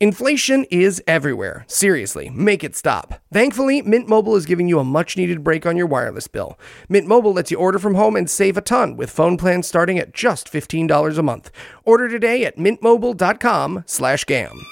Inflation is everywhere. Seriously, make it stop. Thankfully, Mint Mobile is giving you a much needed break on your wireless bill. Mint Mobile lets you order from home and save a ton with phone plans starting at just $15 a month. Order today at mintmobile.com/gam.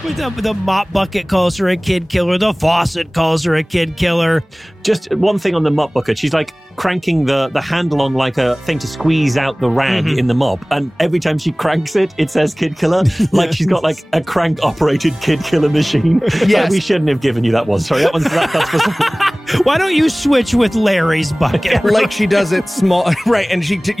The, the mop bucket calls her a kid killer. The faucet calls her a kid killer. Just one thing on the mop bucket. She's like cranking the, the handle on like a thing to squeeze out the rag Mm-hmm. in the mop. And every time she cranks it, it says kid killer. Like she's got like a crank operated kid killer machine. Yes. Like, we shouldn't have given you that one. Sorry, that one's that, that's for something. Why don't you switch with Larry's bucket? like she does it small, right? And she t-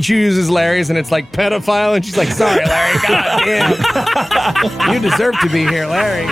she uses Larry's, and it's like pedophile, and she's like, "Sorry, Larry, God damn, you deserve to be here, Larry."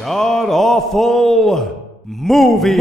God awful movie.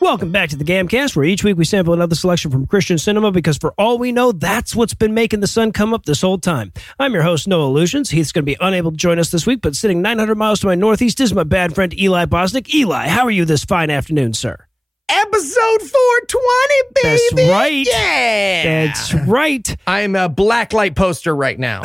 Welcome back to the Gamcast, where each week we sample another selection from Christian cinema because for all we know, that's what's been making the sun come up this whole time. I'm your host, Noah Lugeons. Heath's going to be unable to join us this week, but sitting 900 miles to my northeast is my bad friend Eli Bosnick. Eli, how are you this fine afternoon, sir? Episode four twenty, baby. That's right. Yeah, That's right. I'm a blacklight poster right now.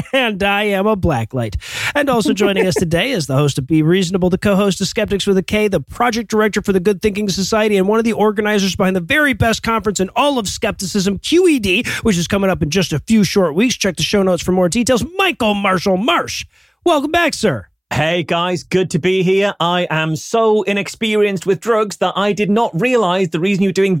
and I am a blacklight. And also joining us today is the host of Be Reasonable, the co-host of Skeptics with a K, the project director for the Good Thinking Society, and one of the organizers behind the very best conference in all of skepticism, QED, which is coming up in just a few short weeks. Check the show notes for more details. Michael Marshall Marsh. Welcome back, sir. Hey guys, good to be here. I am so inexperienced with drugs that I did not realize the reason you were doing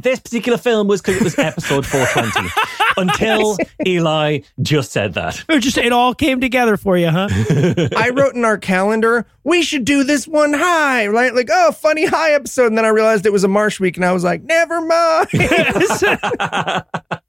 this particular film was because it was episode 420 until Eli just said that. It just it all came together for you, huh? I wrote in our calendar, we should do this one high, right? Like, oh, funny high episode. And then I realized it was a Marsh week, and I was like, never mind.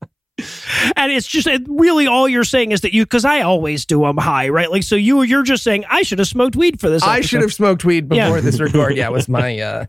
and it's just it, really all you're saying is that you because I always do them high, right? Like so you you're just saying I should have smoked weed for this. I should have smoked weed before Yeah. this record. Yeah, was my uh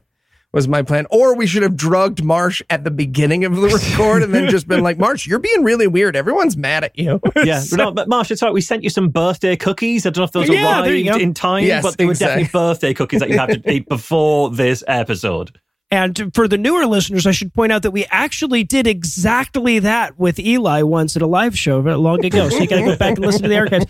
was my plan. Or we should have drugged Marsh at the beginning of the record and then just been like, Marsh, you're being really weird. Everyone's mad at you. Yeah, but no, but Marsh, it's all right. We sent you some birthday cookies. I don't know if those Yeah, arrived in time, Yes, but they were definitely birthday cookies that you have to eat before this episode. And for the newer listeners, I should point out that we actually did exactly that with Eli once at a live show long ago. So you got to go back and listen to the archives.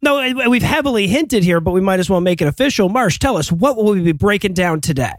No, we've heavily hinted here, but we might as well make it official. Marsh, tell us what will we be breaking down today?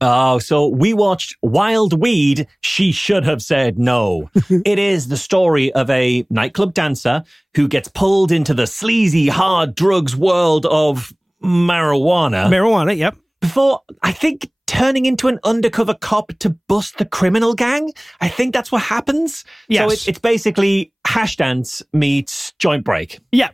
Oh, so we watched Wild Weed. She should have said no. it is the story of a nightclub dancer who gets pulled into the sleazy, hard drugs world of marijuana Marijuana. Yep. before, I think, turning into an undercover cop to bust the criminal gang. I think that's what happens. Yes. So it, it's basically hash dance meets joint break. Yeah.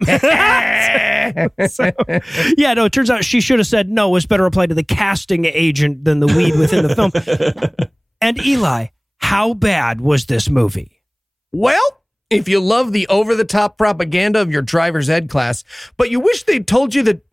So, yeah, no, it turns out she should have said no was better applied to the casting agent than the weed within the film. and Eli, how bad was this movie? Well, if you love the over the top propaganda of your driver's ed class, but you wish they'd told you that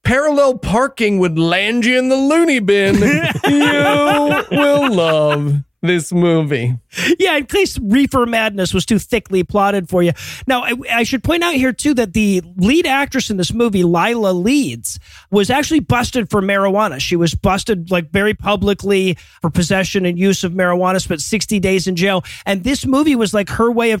parallel parking would land you in the loony bin, you will love this movie. Yeah, in case Reefer Madness was too thickly plotted for you. Now, I, I should point out here, too, that the lead actress in this movie, Lila Leeds, was actually busted for marijuana. She was busted, like, very publicly for possession and use of marijuana, spent 60 days in jail. And this movie was like her way of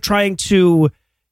trying to,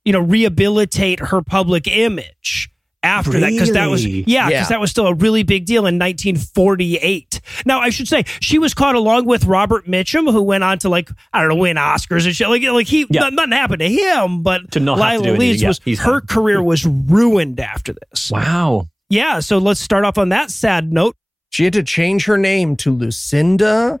you know, rehabilitate her public image. After that, because that was Really? yeah, because Yeah. that was still a really big deal in 1948. Now, I should say she was caught along with Robert Mitchum, who went on to like I don't know win Oscars and shit. Like like he Yeah. nothing happened to him, but To not Lila Leeds was her career was ruined after this. Wow. Yeah, so let's start off on that sad note. She had to change her name to Lucinda.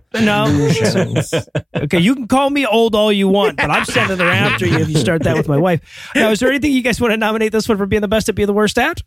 No, Illusions. okay, you can call me old all you want, but I'm sending her after you if you start that with my wife. Now, is there anything you guys want to nominate this one for being the best at being the worst at?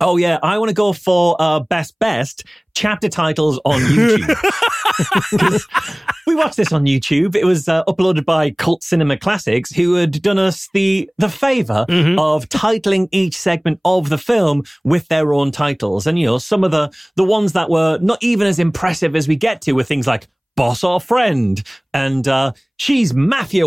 Oh yeah, I want to go for uh, best best chapter titles on YouTube. we watched this on YouTube. It was uh, uploaded by Cult Cinema Classics, who had done us the the favor Mhm. of titling each segment of the film with their own titles. And you know, some of the the ones that were not even as impressive as we get to were things like boss or friend, and uh, she's mafia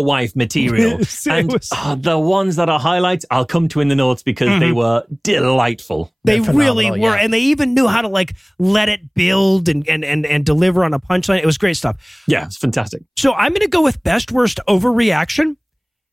wife material. And uh, the ones that are highlights, I'll come to in the notes because they were delightful. They really were, yeah. and they even knew how to like let it build and and and, and deliver on a punchline. It was great stuff. Yeah, it's fantastic. So I'm going to go with best worst overreaction.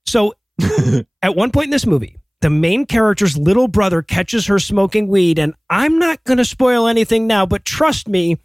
So at one point in this movie, the main character's little brother catches her smoking weed, and I'm not going to spoil anything now, but trust me,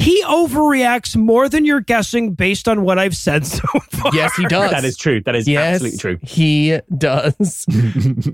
he overreacts more than you're guessing based on what I've said so far. Yes, he does. That is true. That is Yes, absolutely true. he does.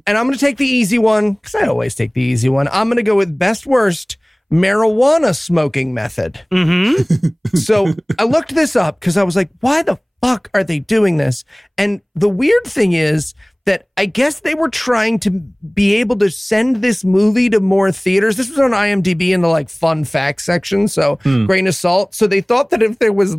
and I'm going to take the easy one because I always take the easy one. I'm going to go with best worst marijuana smoking method. Mm-hmm. so I looked this up because I was like, why the fuck are they doing this? And the weird thing is that I guess they were trying to be able to send this movie to more theaters. This was on IMDb in the like fun facts section, so hmm. grain of salt. So they thought that if there was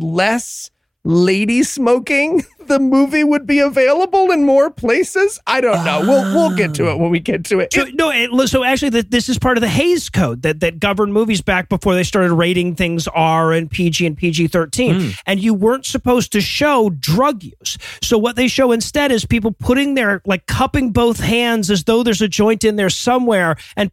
less lady smoking, the movie would be available in more places. I don't know. We'll we'll get to it when we get to it. So, no, it, so actually, th- this is part of the Hays Code that, that governed movies back before they started rating things R and PG and PG 13. Hmm. And you weren't supposed to show drug use. So, what they show instead is people putting their, like, cupping both hands as though there's a joint in there somewhere and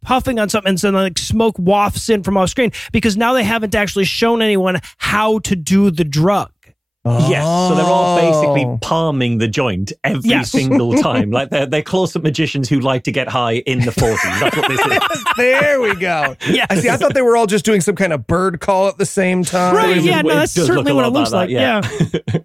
puffing on something. And so, like, smoke wafts in from off screen because now they haven't actually shown anyone how to do the drug. Yes, so they're all Oh. basically palming the joint every Yes. single time. Like they're they're close-up magicians who like to get high in the 40s. That's what this is. there we go. Yeah. I see. I thought they were all just doing some kind of bird call at the same time. Right. Yeah. No, that's certainly what it looks like. that, Yeah.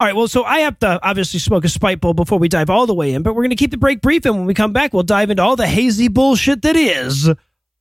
All right. Well, so I have to obviously smoke a spite bowl before we dive all the way in, but we're going to keep the break brief. And when we come back, we'll dive into all the hazy bullshit that is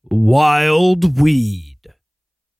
wild weed.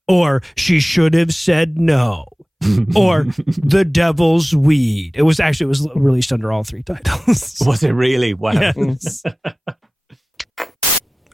Or she should have said no. or the devil's weed. It was actually it was released under all three titles. Was it really? Wow. Yes.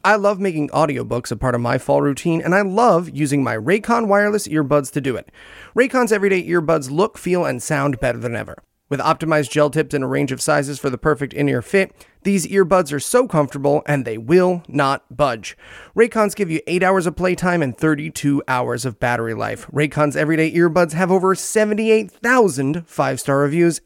I love making audiobooks a part of my fall routine, and I love using my Raycon wireless earbuds to do it. Raycon's everyday earbuds look, feel, and sound better than ever. With optimized gel tips and a range of sizes for the perfect in ear fit, these earbuds are so comfortable and they will not budge. Raycons give you 8 hours of playtime and 32 hours of battery life. Raycon's everyday earbuds have over 78,000 five star reviews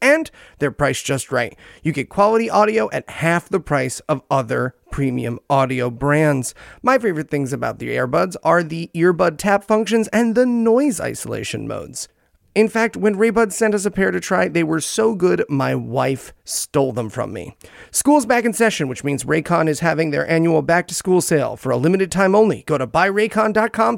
and they're priced just right. You get quality audio at half the price of other premium audio brands. My favorite things about the earbuds are the earbud tap functions and the noise isolation modes. In fact, when Raybuds sent us a pair to try, they were so good, my wife stole them from me. School's back in session, which means Raycon is having their annual back to school sale for a limited time only. Go to buyraycon.com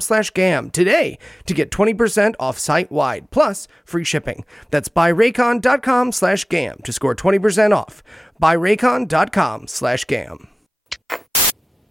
slash GAM today to get 20% off site wide, plus free shipping. That's buyraycon.com slash GAM to score 20% off. Buyraycon.com slash GAM.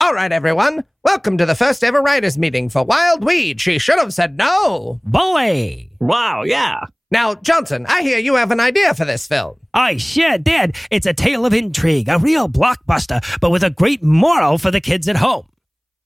All right, everyone. Welcome to the first ever writers meeting for Wild Weed. She should have said no. Boy. Wow, yeah. Now, Johnson, I hear you have an idea for this film. I sure did. It's a tale of intrigue, a real blockbuster, but with a great moral for the kids at home.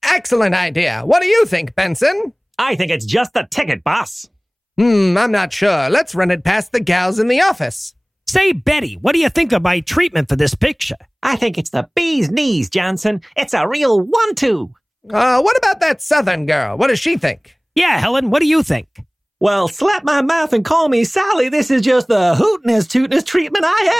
Excellent idea. What do you think, Benson? I think it's just the ticket, boss. Hmm, I'm not sure. Let's run it past the gals in the office. Say, Betty, what do you think of my treatment for this picture? I think it's the bee's knees, Johnson. It's a real one-two. Uh, what about that southern girl? What does she think? Yeah, Helen, what do you think? Well, slap my mouth and call me Sally. This is just the hootinest tootinest treatment I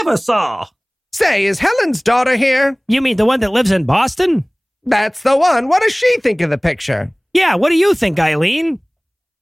ever saw. Say, is Helen's daughter here? You mean the one that lives in Boston? That's the one. What does she think of the picture? Yeah, what do you think, Eileen?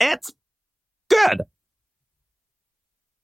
It's good.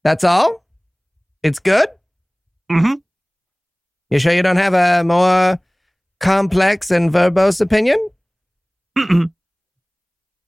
That's all? It's good? Mm-hmm. You sure you don't have a more complex and verbose opinion? Mm-mm.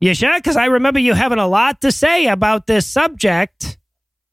You sure? Because I remember you having a lot to say about this subject.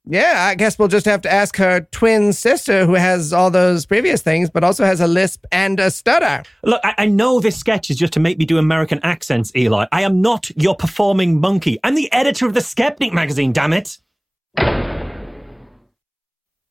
Yeah, I guess we'll just have to ask her twin sister who has all those previous things, but also has a lisp and a stutter. Look, I, I know this sketch is just to make me do American accents, Eli. I am not your performing monkey. I'm the editor of the Skeptic magazine, damn it.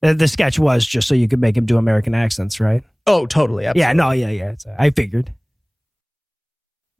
Uh, the sketch was just so you could make him do American accents, right? Oh, totally. Absolutely. Yeah, no, yeah, yeah. It's, I figured.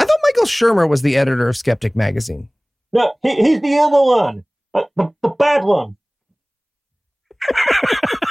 I thought Michael Shermer was the editor of Skeptic magazine. No, he, he's the other one. Uh, the, the bad one.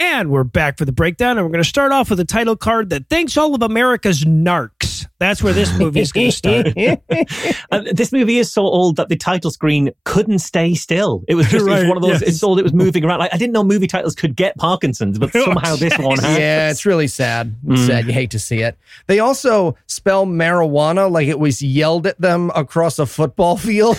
And we're back for the breakdown, and we're going to start off with a title card that thanks all of America's narcs That's where this movie is going to start. Uh, this movie is so old that the title screen couldn't stay still. It was just it was one of those. yes. It's old. It was moving around. Like I didn't know movie titles could get Parkinson's, but somehow this one has. Yeah, it's really sad. It's sad. You hate to see it. They also spell marijuana like it was yelled at them across a football field.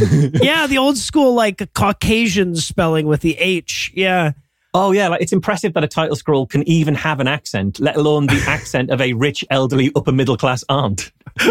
yeah, the old school like Caucasian spelling with the H. Yeah. Oh yeah, like it's impressive that a title scroll can even have an accent, let alone the accent of a rich, elderly, upper middle class aunt.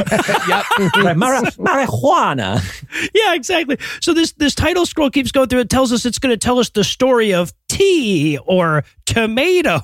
yep. Like, Mara- marijuana. Yeah, exactly. So this this title scroll keeps going through. It tells us it's going to tell us the story of tea or tomato.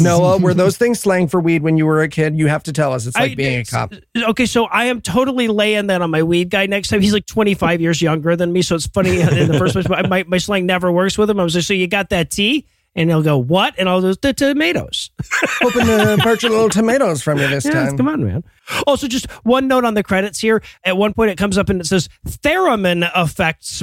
Noah, were those things slang for weed when you were a kid? You have to tell us. It's like I- being a cop. okay, so I am totally laying that on my weed guy next time. He's like 25 years younger than me, so it's funny in the first place. But my, my slang never works with him. I was like, so you got that tea? And he'll go, what? And I'll go, the tomatoes. Hoping to purchase little tomatoes from you this Yeah, time. come on, man. Also, just one note on the credits here. At one point, it comes up and it says theremin effects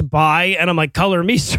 by, and I'm like, color me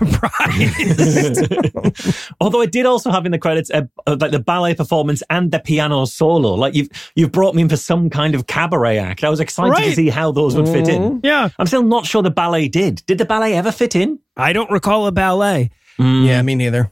surprised. Although I did also have in the credits uh, uh, like the ballet performance and the piano solo. Like you've you've brought me in for some kind of cabaret act. I was excited to see how those would fit in. yeah, I'm still not sure the ballet did. Did the ballet ever fit in? I don't recall a ballet. Yeah, mm. me neither.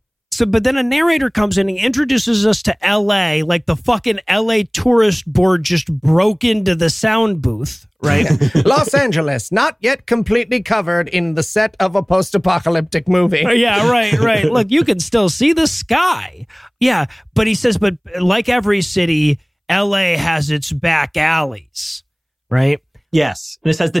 So, but then a narrator comes in and introduces us to LA, like the fucking LA tourist board just broke into the sound booth, right? Los Angeles, not yet completely covered in the set of a post-apocalyptic movie. Uh, yeah, right, right. Look, you can still see the sky. Yeah, but he says, but like every city, LA has its back alleys, right? Yes. And it says the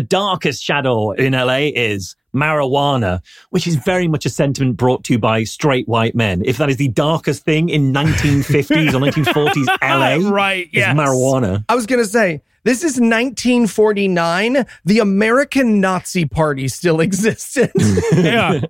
darkest shadow in LA is marijuana, which is very much a sentiment brought to you by straight white men. If that is the darkest thing in 1950s or 1940s LA, right, is yes. marijuana. I was going to say, this is 1949. The American Nazi Party still existed. Hmm. yeah.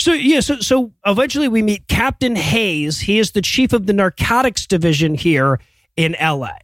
So yeah, so so eventually we meet Captain Hayes. He is the chief of the narcotics division here in LA,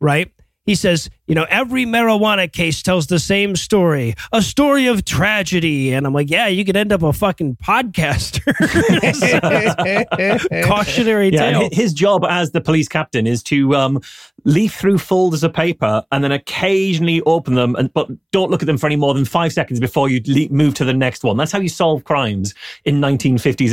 right? He says, you know, every marijuana case tells the same story, a story of tragedy. And I'm like, yeah, you could end up a fucking podcaster. Cautionary Yeah, tale. his job as the police captain is to um, leaf through folders of paper and then occasionally open them, and but don't look at them for any more than five seconds before you le- move to the next one. That's how you solve crimes in 1950s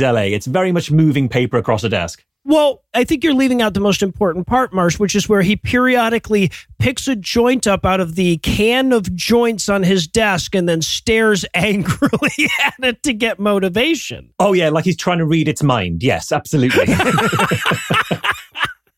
LA. It's very much moving paper across a desk. Well, I think you're leaving out the most important part, Marsh, which is where he periodically picks a joint up out of the can of joints on his desk and then stares angrily at it to get motivation. Oh yeah, like he's trying to read its mind. Yes, absolutely.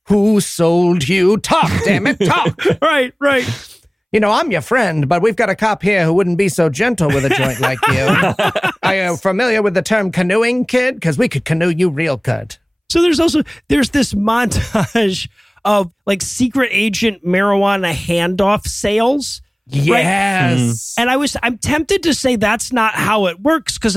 Who sold you? Talk, damn it, talk. Right, right. You know, I'm your friend, but we've got a cop here who wouldn't be so gentle with a joint like you. Are you familiar with the term canoeing, kid? Because we could canoe you real good. So there's also there's this montage of like secret agent marijuana handoff sales. Yes. Hmm. And I was I'm tempted to say that's not how it works because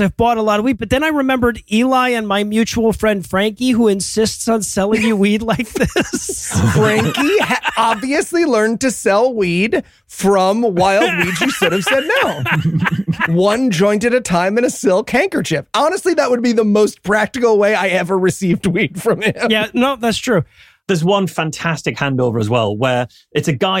I've bought a lot of weed, but then I remembered Eli and my mutual friend Frankie who insists on selling you weed like this. Frankie ha- obviously learned to sell weed from wild weed. You should have said no. One joint at a time in a silk handkerchief. Honestly, that would be the most practical way I ever received weed from him. yeah, no, that's true. There's one fantastic handover as well where it's a guy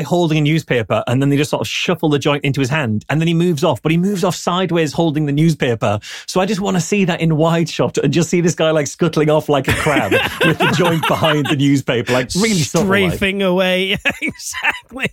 holding a newspaper and then they just sort of shuffle the joint into his hand and then he moves off, but he moves off sideways holding the newspaper. So I just want to see that in wide shot and just see this guy like scuttling off like a crab with the joint behind the newspaper, like really strafing away. exactly.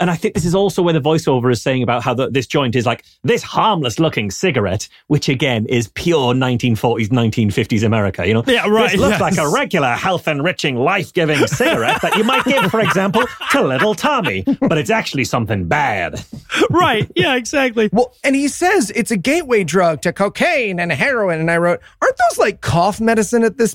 And I think this is also where the voiceover is saying about how the, this joint is like this harmless looking cigarette, which again is pure 1940s, 1950s America. You know, Yeah, right, This looks yes. like a regular health enriching, life giving cigarette that you might give, for example, to little Tommy, but it's actually something bad. right. Yeah, exactly. Well, and he says it's a gateway drug to cocaine and heroin. And I wrote, aren't those like cough medicine at this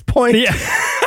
point? Yeah.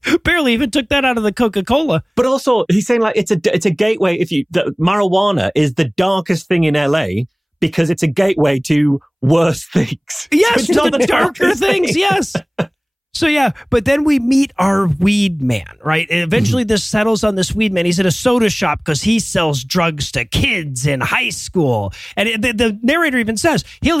Barely even took that out of the Coca Cola. But also, he's saying like it's a it's a gateway. If you the, marijuana is the darkest thing in LA because it's a gateway to worse things. Yes, to the darker things. Yes. So yeah, but then we meet our weed man, right? And eventually mm-hmm. this settles on this weed man. He's at a soda shop because he sells drugs to kids in high school. And it, the, the narrator even says he'll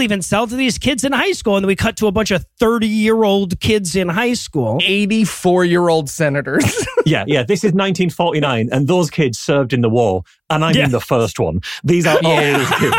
even sell to these kids in high school. And then we cut to a bunch of 30 year old kids in high school. 84 year old senators. Yeah, yeah. This is 1949, and those kids served in the war, and I'm Yeah. the first one. These are old kids.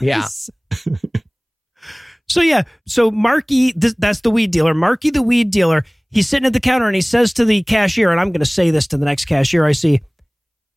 yeah. So yeah, so Marky, th- that's the weed dealer. Marky, the weed dealer, he's sitting at the counter and he says to the cashier, and I'm going to say this to the next cashier I see,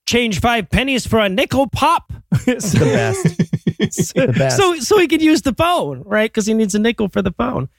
change five pennies for a nickel pop. It's the best. the best. so so he could use the phone, right? Because he needs a nickel for the phone.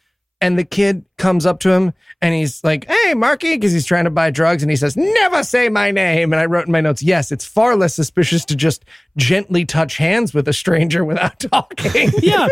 And the kid comes up to him and he's like, Hey, Marky, because he's trying to buy drugs. And he says, Never say my name. And I wrote in my notes, Yes, it's far less suspicious to just gently touch hands with a stranger without talking. Yeah,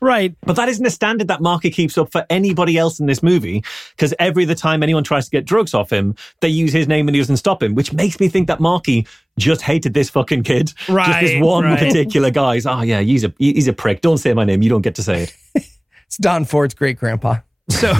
right. But that isn't a standard that Marky keeps up for anybody else in this movie, because every the time anyone tries to get drugs off him, they use his name and he doesn't stop him, which makes me think that Marky just hated this fucking kid. Right. Just this one right. particular guy's, He's, Oh yeah, he's a he's a prick. Don't say my name. You don't get to say it. it's Don Ford's great grandpa. So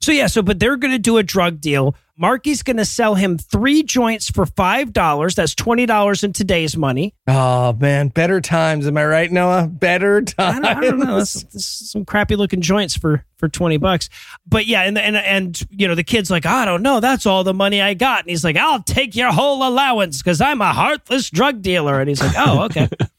so yeah, so but they're going to do a drug deal. Marky's going to sell him three joints for five dollars. That's twenty dollars in today's money. Oh, man. Better times. Am I right, Noah? Better I times. don't, I don't know. That's, that's some crappy looking joints for for twenty bucks. But yeah, and and and you know the kid's like, I don't know. That's all the money I got. And he's like, I'll take your whole allowance because I'm a heartless drug dealer. And he's like, Oh, okay.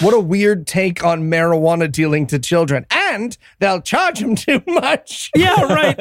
What a weird take on marijuana dealing to children. And they'll charge him too much. yeah, right.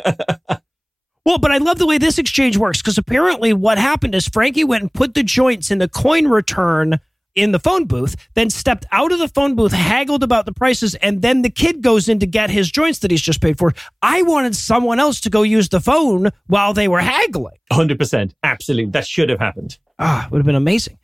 Well, but I love the way this exchange works because apparently what happened is Frankie went and put the joints in the coin return in the phone booth, then stepped out of the phone booth, haggled about the prices, and then the kid goes in to get his joints that he's just paid for. I wanted someone else to go use the phone while they were haggling. 100%. Absolutely. That should have happened. Ah, it would have been amazing.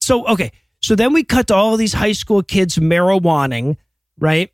So, okay. So then we cut to all of these high school kids marijuaning, right?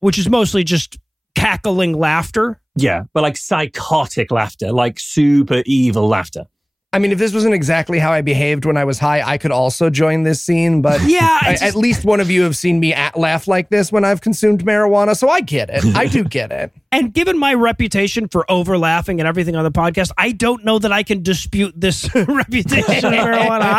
Which is mostly just cackling laughter. Yeah, but like psychotic laughter, like super evil laughter. I mean, if this wasn't exactly how I behaved when I was high, I could also join this scene. But Yeah, I I- just- at least one of you have seen me at, laugh like this when I've consumed marijuana, so I get it. I do get it. And given my reputation for over laughing and everything on the podcast, I don't know that I can dispute this reputation of marijuana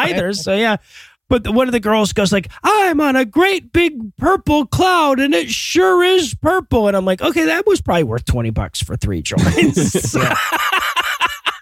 either. So yeah. But the- one of the girls goes like, "I'm on a great big purple cloud, and it sure is purple." And I'm like, "Okay, that was probably worth twenty bucks for three joints."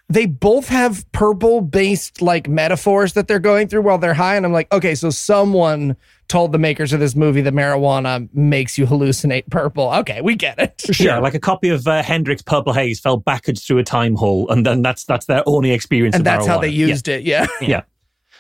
They both have purple based like metaphors that they're going through while they're high. And I'm like, okay, so someone told the makers of this movie that marijuana makes you hallucinate purple. Okay, we get it. Yeah, like a copy of uh, Hendrix Purple Haze fell backwards through a time hole, and then that's that's their only experience. And of that's how they used it. Yeah. Yeah.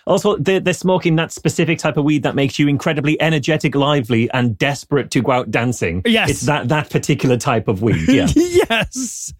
Also, they're, they're smoking that specific type of weed that makes you incredibly energetic, lively, and desperate to go out dancing. Yes. it's that that particular type of weed. Yeah, yes.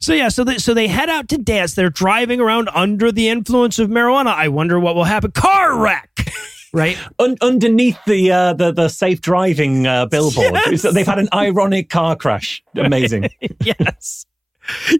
So yeah, so they, so they head out to dance. They're driving around under the influence of marijuana. I wonder what will happen. Car wreck, right? Un- underneath the uh, the the safe driving uh, billboard, Yes. they've had an ironic car crash. Amazing. yes.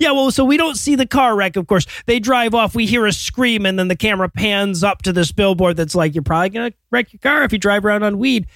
Yeah, well, so we don't see the car wreck, of course. They drive off, we hear a scream, and then the camera pans up to this billboard that's like, you're probably going to wreck your car if you drive around on weed.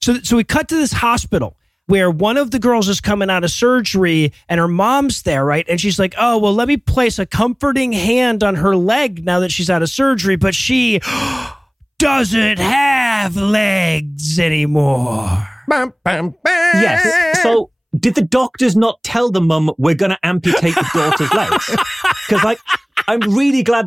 So, so we cut to this hospital where one of the girls is coming out of surgery and her mom's there, right? And she's like, oh, well, let me place a comforting hand on her leg now that she's out of surgery, but she doesn't have legs anymore. Bam, bam, bam. Yes. So, did the doctors not tell the mum we're going to amputate the daughter's legs? Because, like, I'm really glad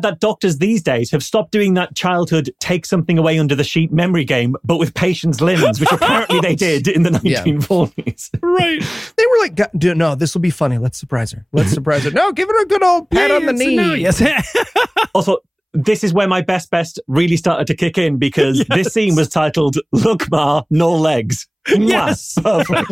that doctors these days have stopped doing that childhood take something away under the sheet memory game, but with patients' limbs, which apparently they did in the Yeah. 1940s. Right. They were like, no, this will be funny. Let's surprise her. Let's surprise her. No, give her a good old pat on the knee. Yes. Also, this is where my best best really started to kick in because this scene was titled "Look, Ma, no legs." Yes. Perfect.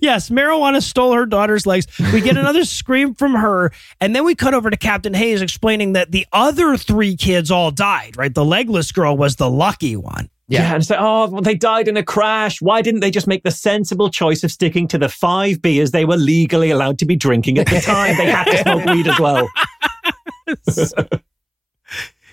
Yes, marijuana stole her daughter's legs. We get another scream from her, and then we cut over to Captain Hayes explaining that the other three kids all died, right? The legless girl was the lucky one. Yeah. and it's like, oh, well, they died in a crash. Why didn't they just make the sensible choice of sticking to the five beers they were legally allowed to be drinking at the time? they had to smoke weed as well.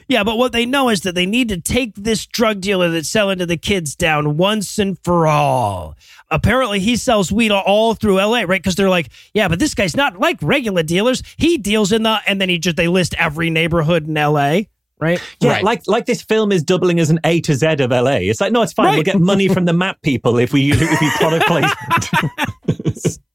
Yeah, but what they know is that they need to take this drug dealer that's selling to the kids down once and for all. Apparently, he sells weed all through LA, right? Because they're like, yeah, but this guy's not like regular dealers. He deals in the, and then he just, they list every neighborhood in LA, right? Yeah, Right. like like this film is doubling as an A to Z of LA. It's like, no, it's fine. We'll get money from the map people if we if we product placement.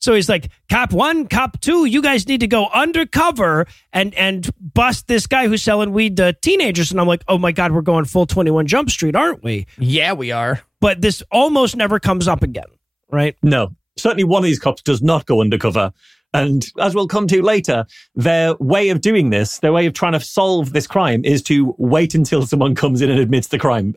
So he's like, cop one, cop two, you guys need to go undercover and and bust this guy who's selling weed to teenagers. And I'm like, oh my God, we're going full 21 Jump Street, aren't we? Yeah, we are. But this almost never comes up again, right? no, certainly one of these cops does not go undercover. And as we'll come to later, their way of doing this, their way of trying to solve this crime is to wait until someone comes in and admits the crime,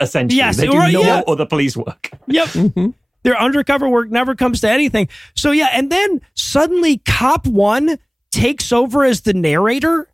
essentially. Yes, they do right, no yeah. other police work. Yep. Mm-hmm. Their undercover work never comes to anything. So yeah, and then suddenly cop one takes over as the narrator.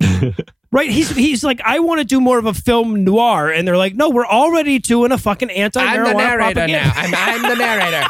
right? He's he's like, I want to do more of a film noir. And they're like, no, we're already doing a fucking anti-marijuana I'm the narrator propaganda. now. I'm, I'm the narrator.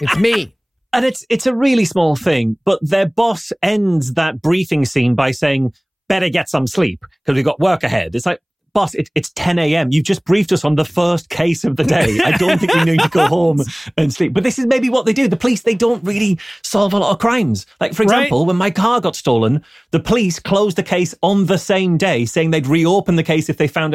it's me. And it's it's a really small thing, but their boss ends that briefing scene by saying, "Better get some sleep because we've got work ahead." It's like, boss, it, it's 10 a.m. You've just briefed us on the first case of the day. I don't think we need to go home and sleep. But this is maybe what they do. The police they don't really solve a lot of crimes. Like for Right. example, when my car got stolen, the police closed the case on the same day, saying they'd reopen the case if they found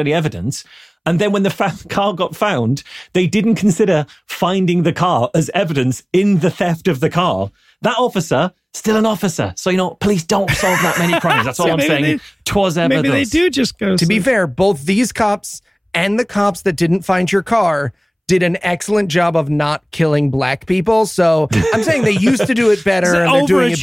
any evidence. And then when the fa- car got found, they didn't consider finding the car as evidence in the theft of the car. That officer, still an officer. So, you know, police don't solve that many crimes. That's all I'm saying. they- Twas ever Maybe they do just go. To be fair, both these cops and the cops that didn't find your car did an excellent job of not killing black people. So I'm saying they used to do it better So and they're doing it overachieved.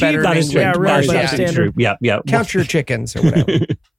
better. That in is true. England. Yeah, right, That is by standard. true. Yeah, yeah. Count your chickens or whatever.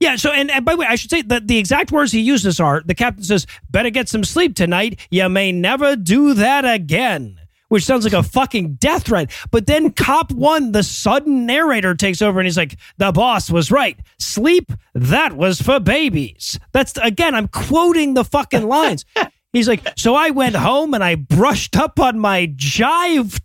Yeah. So, and, and by the way, I should say that the exact words he uses are the captain says, better get some sleep tonight. You may never do that again. Which sounds like a fucking death threat. But then Cop One, the sudden narrator, takes over and he's like, the boss was right. Sleep, that was for babies. That's, again, I'm quoting the fucking lines. He's like, so I went home and I brushed up on my jive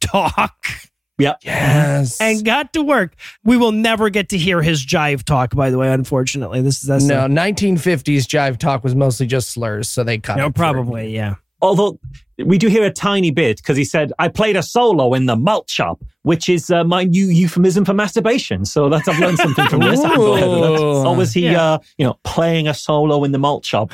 talk yeah. yes. and got to work. We will never get to hear his jive talk, by the way, unfortunately. This is that's no, 1950s jive talk was mostly just slurs, so they cut No, it. probably, yeah. Although we do hear a tiny bit because he said, I played a solo in the malt shop, which is uh, my new euphemism for masturbation. So that's, I've learned something from this. I can go ahead with that. Ooh. Or was he, Yeah. uh, you know, playing a solo in the malt shop?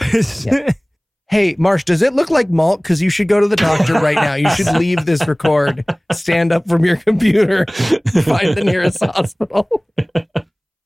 Hey, Marsh, does it look like malt? Because you should go to the doctor right now. You should leave this record, stand up from your computer, find the nearest hospital.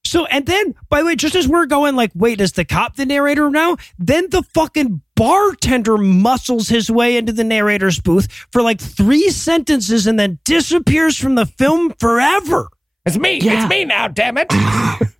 So, and then, by the way, just as we're going, like, wait, is the cop the narrator now? Then the fucking bartender muscles his way into the narrator's booth for like three sentences and then disappears from the film forever. It's me. Yeah. It's me now, damn it.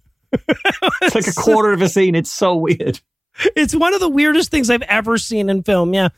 It's like a quarter of a scene. It's so weird. It's one of the weirdest things I've ever seen in film. Yeah.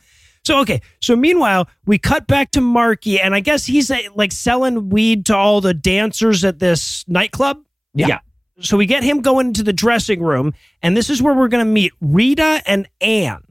So okay. So meanwhile, we cut back to Marky, and I guess he's uh, like selling weed to all the dancers at this nightclub. Yeah. Yeah. So we get him going into the dressing room, and this is where we're going to meet Rita and Anne.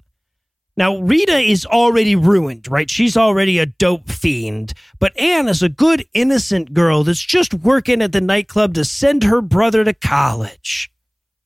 Now, Rita is already ruined, right? She's already a dope fiend. But Anne is a good, innocent girl that's just working at the nightclub to send her brother to college.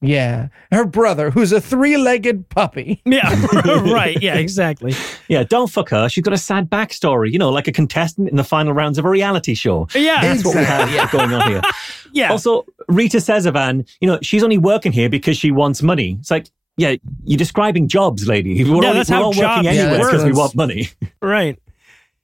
Yeah. Her brother, who's a three legged puppy. Yeah, right. Yeah, exactly. Yeah, don't fuck her. She's got a sad backstory, you know, like a contestant in the final rounds of a reality show. Yeah, That's what we have going on here. yeah. Also, Rita Sezavan, you know, she's only working here because she wants money. It's like, yeah, you're describing jobs, lady. We're Yeah, all, that's we're how all jobs working anyway work. because we want money. Right.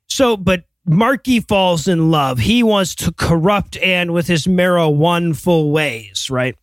So, but Marky falls in love. He wants to corrupt Anne with his marijuana full ways, right?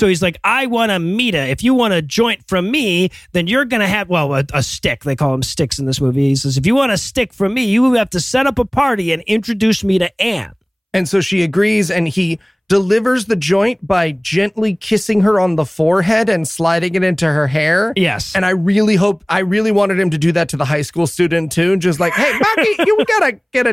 So he's like, I want a Mita. If you want a joint from me, then you're going to have, well, a, a stick. They call them sticks in this movie. He says, if you want a stick from me, you have to set up a party and introduce me to Anne. And so she agrees, and he delivers the joint by gently kissing her on the forehead and sliding it into her hair. Yes. And I really hope, I really wanted him to do that to the high school student too. And Just like, hey, Marky, you gotta get a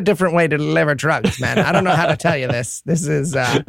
different way to deliver drugs, man. I don't know how to tell you this. This is uh,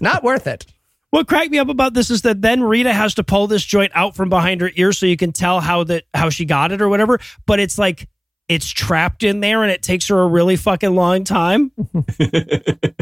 not worth it. What cracked me up about this is that then Rita has to pull this joint out from behind her ear so you can tell how that how she got it or whatever. But it's like it's trapped in there and it takes her a really fucking long time.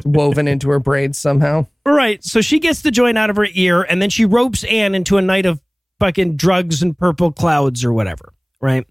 Woven into her braids somehow. Right. So she gets the joint out of her ear and then she ropes Anne into a night of fucking drugs and purple clouds or whatever. Right.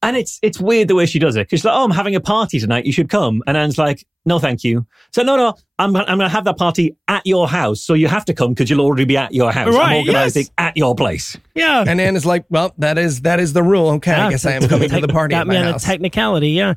And it's it's weird the way she does it because she's like, "Oh, I'm having a party tonight. You should come." And Anne's like, "No, thank you." So no, no, I'm I'm going to have that party at your house, so you have to come because you'll already be at your house. Right, I'm organizing yes. at your place. Yeah. And Anne is like, well, that is that is the rule. Okay, I guess I am coming to the party Got at me my on house. a technicality, yeah.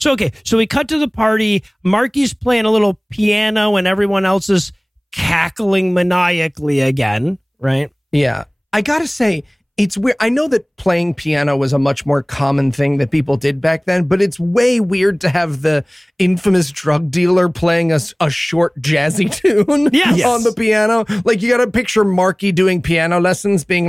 So okay, so we cut to the party. Marky's playing a little piano, and everyone else is cackling maniacally again. Right? Yeah. I got to say, it's weird. I know that playing piano was a much more common thing that people did back then, but it's way weird to have the infamous drug dealer playing a short jazzy tune Yes. on the piano. Like you got to picture Marky doing piano lessons being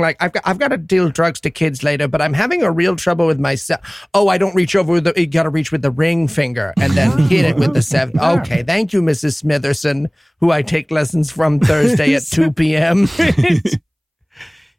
like, I've got, I've got to deal drugs to kids later, but I'm having a real trouble with myself. Oh, I don't reach over with the, you got to reach with the ring finger and then oh. hit it with the seven. Oh. Okay. Thank you, Mrs. Smitherson, who I take lessons from Thursday at 2 p.m.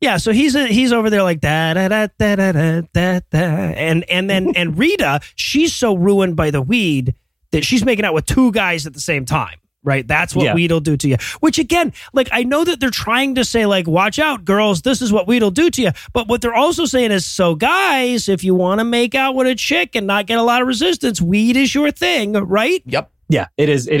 Yeah, so he's a, he's over there like da da da da da da da, and and then and Rita, she's so ruined by the weed that she's making out with two guys at the same time. Right, that's what yeah. weed'll do to you. Which again, like I know that they're trying to say, like, watch out, girls, this is what weed'll do to you. But what they're also saying is, so guys, if you want to make out with a chick and not get a lot of resistance, weed is your thing, right? Yep. Yeah, it is. It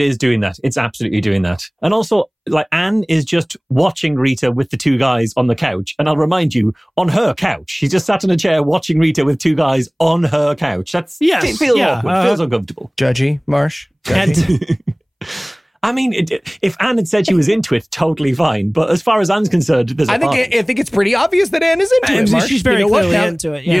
is doing that. It's absolutely doing that. And also, like Anne is just watching Rita with the two guys on the couch. And I'll remind you, on her couch, she's just sat in a chair watching Rita with two guys on her couch. That's Yes, it feels yeah, awkward. uh, feels uncomfortable. Judgy, Marsh. Judgy. And I mean, it, if Anne had said she was into it, totally fine. But as far as Anne's concerned, there's a I think fine. I think it's pretty obvious that Anne is into And it. Marsh. she's very You know clearly Now- into it, you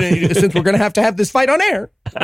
yeah. know, since we're going to have to have this fight on air,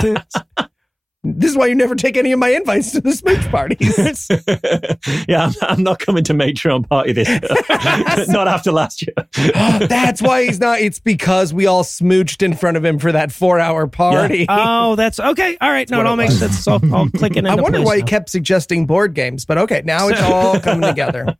this is why you never take any of my invites to the smooch parties. yeah, I'm, I'm not coming to Patreon party this year. not after last year. That's why he's not. It's because we all smooched in front of him for that four-hour party. oh, that's okay. All right, no, it all makes sense. It's all, all clicking into I wonder place why he kept suggesting board games, but okay, now it's all coming together.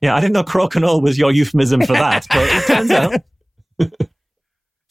Yeah, I didn't know crokinole was your euphemism for that, but it turns out.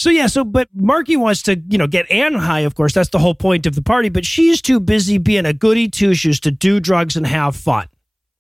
So yeah, so but Marky wants to, you know, get Anne high, of course. That's the whole point of the party, but she's too busy being a goody two shoes to do drugs and have fun.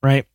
Right?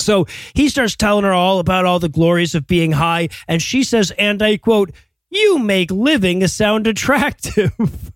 So he starts telling her all about all the glories of being high, and she says, and I quote, you make living sound attractive.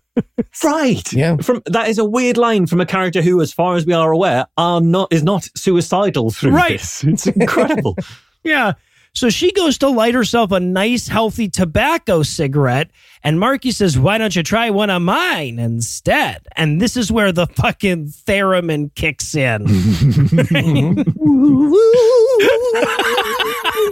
Right. Yeah. From that is a weird line from a character who, as far as we are aware, are not is not suicidal through Right. this. It's incredible. yeah. So she goes to light herself a nice, healthy tobacco cigarette, and Marky says, Why don't you try one of mine instead? And this is where the fucking theremin kicks in.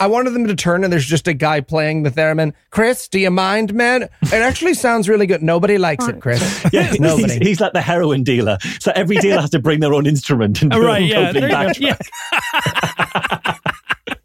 I wanted them to turn and there's just a guy playing the theremin. Chris, do you mind, man? It actually sounds really good. Nobody likes it, Chris. Yeah, he's, Nobody. he's like the heroin dealer. So every dealer has to bring their own instrument and do right, an yeah. opening there you go, backtrack. yeah.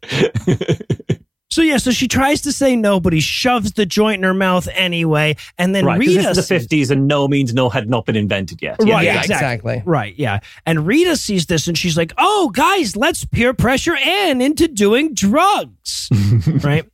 so yeah, so she tries to say no, but he shoves the joint in her mouth anyway. And then Right, Rita this is the fifties and no means no had not been invented yet. Right, Yeah, exactly. exactly. Right, yeah. And Rita sees this and she's like, oh, guys, let's peer pressure Anne into doing drugs. right?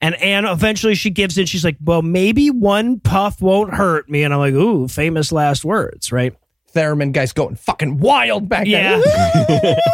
And Anne eventually she gives in. She's like, well, maybe one puff won't hurt me. And I'm like, ooh, famous last words, right? Theremin guy's going fucking wild back Yeah. then.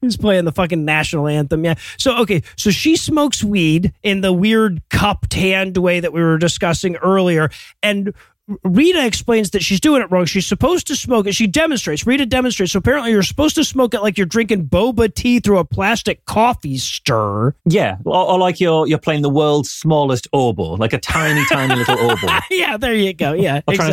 He's playing the fucking national anthem. Yeah. So, okay. So she smokes weed in the weird cupped hand way that we were discussing earlier. And Rita explains that she's doing it wrong. She's supposed to smoke it. She demonstrates. Rita demonstrates. So apparently, you're supposed to smoke it like you're drinking boba tea through a plastic coffee stir. Yeah, or, or like you're you're playing the world's smallest oboe, like a tiny, tiny little oboe. yeah, there you go. Yeah, Or trying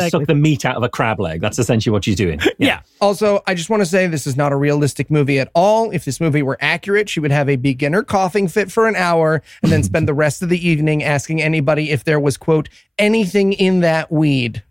to suck the meat out of a crab leg. That's essentially what she's doing. yeah. Also, I just want to say this is not a realistic movie at all. If this movie were accurate, she would have a beginner coughing fit for an hour and then spend the rest of the evening asking anybody if there was, quote, anything in that weed.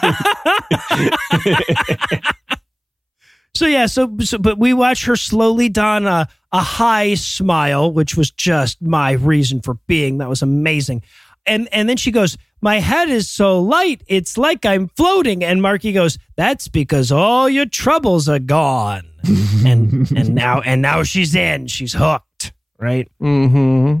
So yeah, so, so but we watch her slowly don a, a high smile, which was just my reason for being. That was amazing. And and then she goes, My head is so light, it's like I'm floating. And Marky goes, That's because all your troubles are gone. and and now and now she's in. She's hooked. Right? Mm-hmm.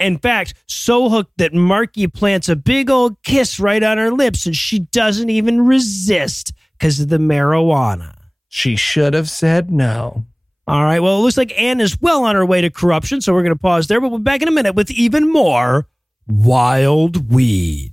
In fact, so hooked that Marky plants a big old kiss right on her lips and she doesn't even resist because of the marijuana. She should have said no. All right. Well, it looks like Anne is well on her way to corruption, so we're going to pause there. But we'll be back in a minute with even more wild weed.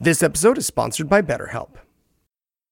This episode is sponsored by BetterHelp.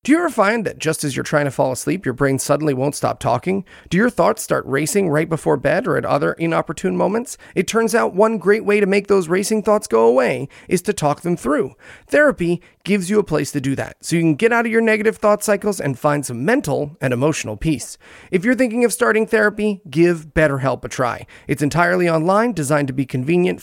Do you ever find that just as you're trying to fall asleep, your brain suddenly won't stop talking? Do your thoughts start racing right before bed or at other inopportune moments? It turns out one great way to make those racing thoughts go away is to talk them through. Therapy gives you a place to do that, so you can get out of your negative thought cycles and find some mental and emotional peace. If you're thinking of starting therapy, give BetterHelp a try. It's entirely online, designed to be convenient,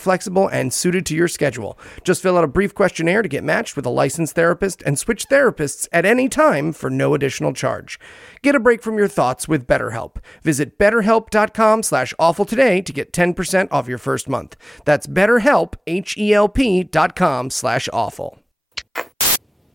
flexible, and suited to your schedule. Just fill out a brief questionnaire to get matched with a licensed therapist and switch therapists at any time for no additional charge. Get a break from your thoughts with BetterHelp. Visit betterhelp.com slash awful today to get 10% off your first month. That's betterhelp, H-E-L-P dot com slash awful.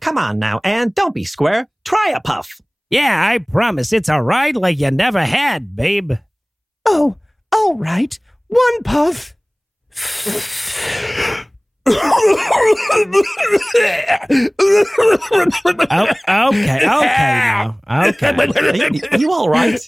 Come on now, Anne, don't be square. Try a puff. Yeah, I promise it's a ride like you never had, babe. Oh, all right. One puff. Oh, okay, okay now. Okay. You, you all right?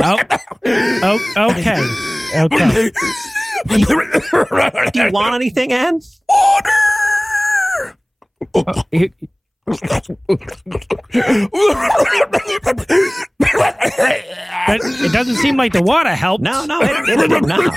Oh, oh, okay. Okay. Do you want anything, Anne? Oh, you- But it doesn't seem like the water helped. No, no, it, it did not.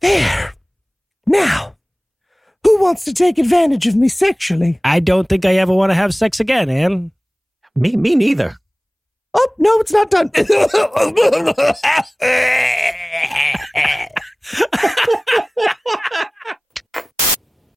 There. Now, who wants to take advantage of me sexually? I don't think I ever want to have sex again, Anne. Me, me neither. Oh, no, it's not done.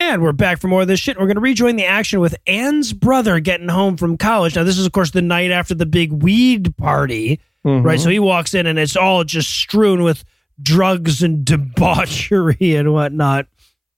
And we're back for more of this shit. We're going to rejoin the action with Anne's brother getting home from college. Now, this is, of course, the night after the big weed party, mm-hmm. right? So he walks in and it's all just strewn with drugs and debauchery and whatnot.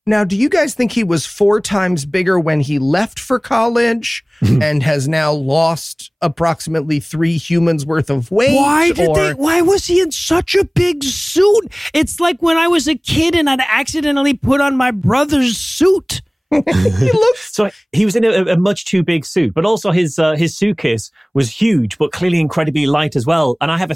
Now, do you guys think he was four times bigger when he left for college and has now lost approximately three humans worth of weight? Why did or- they? Why was he in such a big suit? It's like when I was a kid and I'd accidentally put on my brother's suit. He looks. So he was in a, a much too big suit, but also his uh, his suitcase was huge, but clearly incredibly light as well. And I have a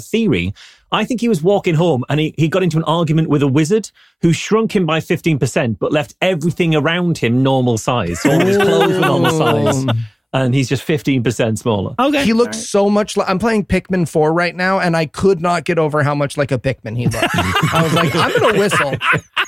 theory. I think he was walking home and he, he got into an argument with a wizard who shrunk him by 15%, but left everything around him normal size. All his clothes were normal size. Oh. And he's just 15% smaller. Okay, He looks so much like I'm playing Pikmin 4 right now, and I could not get over how much like a Pikmin he looked. I was like, I'm gonna whistle.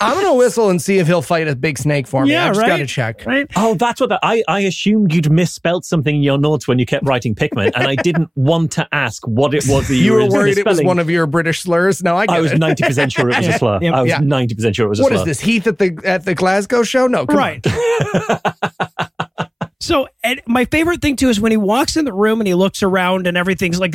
I'm gonna whistle and see if he'll fight a big snake for me. Yeah, I just right. gotta check. right. Oh, that's what that, I, I assumed you'd misspelt something in your notes when you kept writing Pikmin, and I didn't want to ask what it was that you, You were were worried it was one of your British slurs. No, I get I was it. 90% sure it was a slur. Yeah, I was yeah. 90% sure it was a What slur. is this? Heath at the at the Glasgow show? No, come right. on. so, and my favorite thing too is when he walks in the room and he looks around and everything's like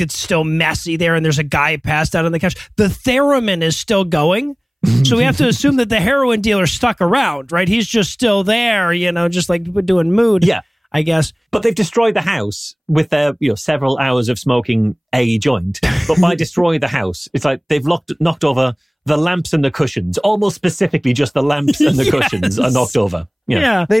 it's still messy there, and there's a guy passed out on the couch. The theremin is still going. So we have to assume that the heroin dealer stuck around, right? He's just still there, you know, just like we're doing mood. Yeah. I guess. But they've destroyed the house with their, you know, several hours of smoking a joint. But by destroying the house, it's like they've locked, knocked over the lamps and the cushions. Almost specifically, just the lamps and the cushions are knocked over. Yeah. Yeah. They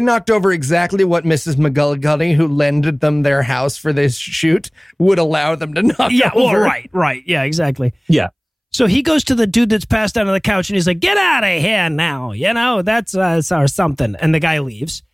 knocked over exactly what Mrs. McGulligunny, who lended them their house for this shoot, would allow them to knock Yeah. Well, right. Right. Yeah. Exactly. Yeah. So he goes to the dude that's passed out on the couch and he's like, "Get out of here now!" You know that's uh, or something. And the guy leaves,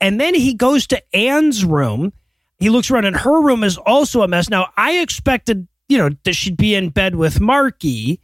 and then he goes to Anne's room. He looks around, and her room is also a mess. Now I expected, you know, that she'd be in bed with Marky,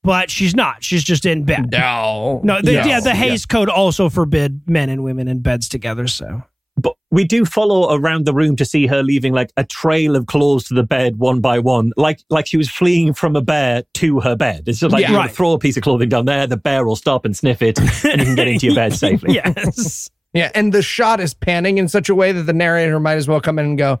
but she's not. She's just in bed. No. No, the, Yes. yeah, the Hays Code also forbid men and women in beds together. So But we do follow around the room to see her leaving like a trail of claws to the bed one by one, like like she was fleeing from a bear to her bed. It's just like Yeah. you Right. throw a piece of clothing down there, the bear will stop and sniff it, and you can get into your bed safely. yes, Yeah, and the shot is panning in such a way that the narrator might as well come in and go,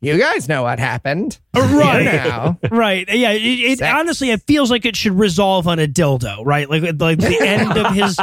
"You guys know what happened, uh, Right. Here now." right. Yeah, it, it honestly it feels like it should resolve on a dildo, right? Like like the end of his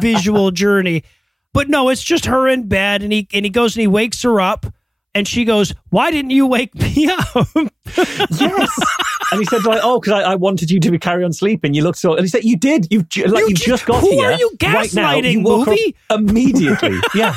visual journey. But no, it's just her in bed, and he and he goes and he wakes her up, And she goes, Why didn't you wake me up? Yes. and he said, like, oh, because I, I wanted you to carry on sleeping. You look so. And he said, you did. You've ju- like You you've just got who here. are you right now. gaslighting, You movie? immediately. yeah.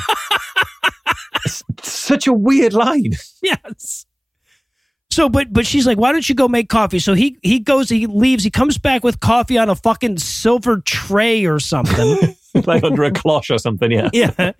Such a weird line. yes. So, but but she's like, why don't you go make coffee? So he he goes, he leaves, he comes back with coffee on a fucking silver tray or something. like under a cloche or something. Yeah. yeah.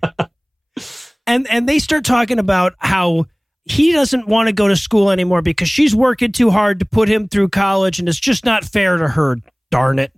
And and they start talking about how he doesn't want to go to school anymore because she's working too hard to put him through college and it's just not fair to her. Darn it.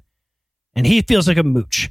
And he feels like a mooch.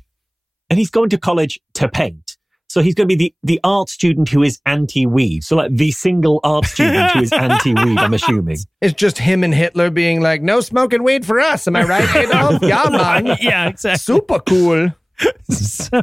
And he's going to college to paint. So he's going to be the, the art student who is anti weed. So, like, the single art student who is anti weed, I'm assuming. It's just him and Hitler being like, no smoking weed for us. Am I right, Adolf? yeah, man. yeah, exactly. Super cool. So-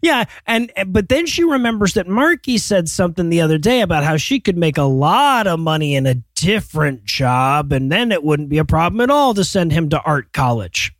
yeah, and eh, but then she remembers that Marky said something the other day about how she could make a lot of money in a different job, and then it wouldn't be a problem at all to send him to art college,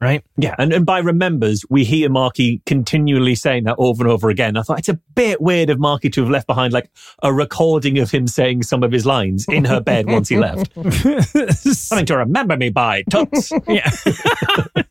right? Yeah. And, and by remembers, we hear Marky continually saying that over and over again. I thought it's a bit weird of Marky to have left behind like a recording of him saying some of his lines in her bed once he left. Something to remember me by, toots. yeah.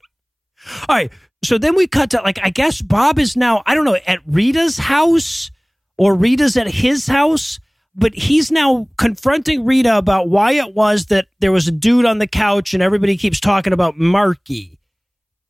All right. So then we cut to like I guess Bob is now I don't know at Rita's house or Rita's at his house, but he's now confronting Rita about why it was that there was a dude on the couch and everybody keeps talking about Marky,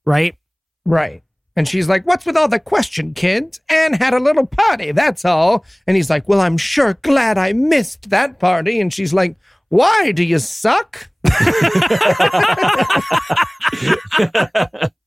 right? Right. And she's like, What's with all the question, kids? Anne had a little party, that's all. And he's like, Well, I'm sure glad I missed that party. And she's like, Why? Do you suck?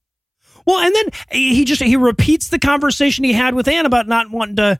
Well, and then he just he repeats the conversation he had with Anne about not wanting to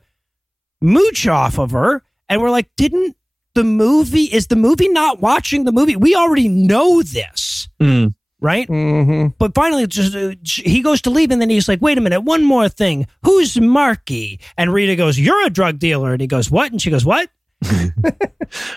mooch off of her, and we're like, didn't the movie is the movie not watching the movie? We already know this, Mm. right? Mm-hmm. But finally, just uh, he goes to leave, and then he's like, "Wait a minute, one more thing. Who's Marky?" And Rita goes, "You're a drug dealer," and he goes, "What?" And she goes, "What?"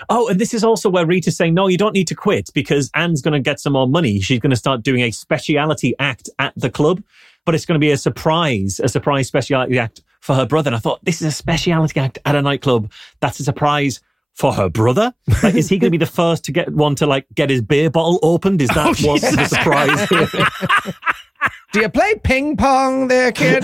Oh, and this is also where Rita's saying, no, you don't need to quit because Anne's going to get some more money. She's going to start doing a speciality act at the club, but it's going to be a surprise, a surprise speciality act for her brother. And I thought, this is a speciality act at a nightclub. That's a surprise for her brother. Like, is he going to be the first to get one to like get his beer bottle opened? Is that Oh, what's yeah. the surprise? Do you play ping pong there, kid?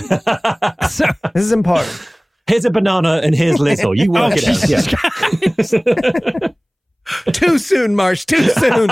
this is important. Here's a banana and here's Lizzo. You work Oh, it out. Jesus Yeah. Too soon, Marsh. Too soon.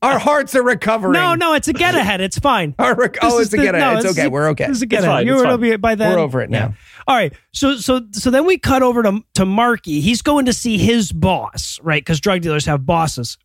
Our hearts are recovering. No, no, it's a get ahead. It's fine. Our rec- oh, it's is a get ahead. no, it's this okay. is- We're okay. It's a get It's ahead. fine, You it's will fine. be by then. We're over it now. All right. So so so then we cut over to to Marky. He's going to see his boss, right? Because drug dealers have bosses.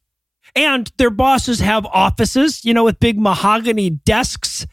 And their bosses have offices, you know, with big mahogany desks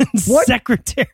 and What? secretaries.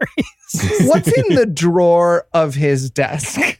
What's in the drawer of his desk?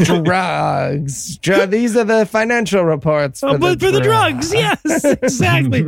drugs. Dr- these are the financial reports. Oh, for, Oh, but the, for the drugs, yes, exactly.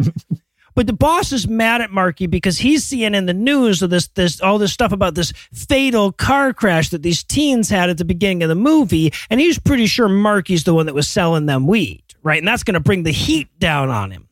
but the boss is mad at Marky because he's seeing in the news of this, this, all this stuff about this fatal car crash that these teens had at the beginning of the movie, and he's pretty sure Marky's the one that was selling them weed, right? And that's going to bring the heat down on him.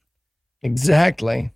Exactly.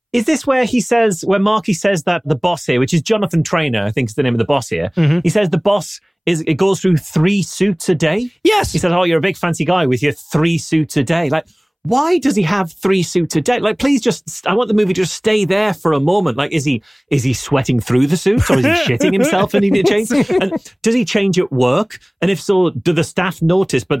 Is this where he says, where Marky says that the boss here, which is Jonathan Trainer, I think is the name of the boss here, Mhm. he says the boss is, it goes through three suits a day? Yes, He says, oh, you're a big fancy guy with your three suits a day. Like, why does he have three suits a day? Like, please just, I want the movie to just stay there for a moment. Like, is he, is he sweating through the suits or is he shitting himself and needing to change? And does he change at work? And if so, do the staff notice, but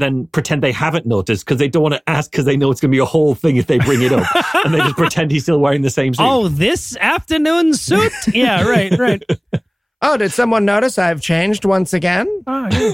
then pretend they haven't noticed because they don't want to ask because they know it's going to be a whole thing if they bring it up and they just pretend he's still wearing the same suit? Oh, this afternoon suit? yeah, right, right. Oh, did someone notice I've changed once again? Oh, yeah.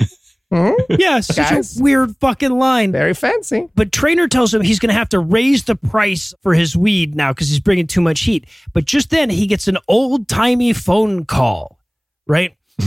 Hmm? yeah, such Guys. a weird fucking line. Very fancy. But Trainer tells him he's going to have to raise the price for his weed now because he's bringing too much heat. But just then, he gets an old timey phone call, right?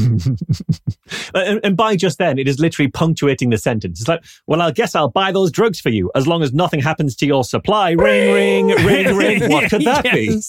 And, and by just then, it is literally punctuating the sentence. It's like, well, I guess I'll buy those drugs for you as long as nothing happens to your supply. Ring, ring, ring, ring. What could that be?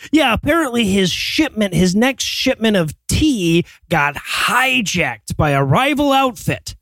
Yes. Yeah, apparently his shipment, his next shipment of tea got hijacked by a rival outfit.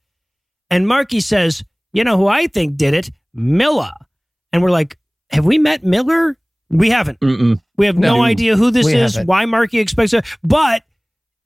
And Marky says, You know who I think did it? Miller. And we're like, Have we met Miller? We haven't. Mm-mm. We have no, No. idea who this is, haven't. why Marky expects it. But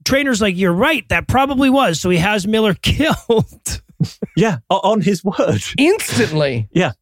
Trainer's like, you're right. That probably was. So he has Miller killed. Yeah, on his word. Instantly. Yeah.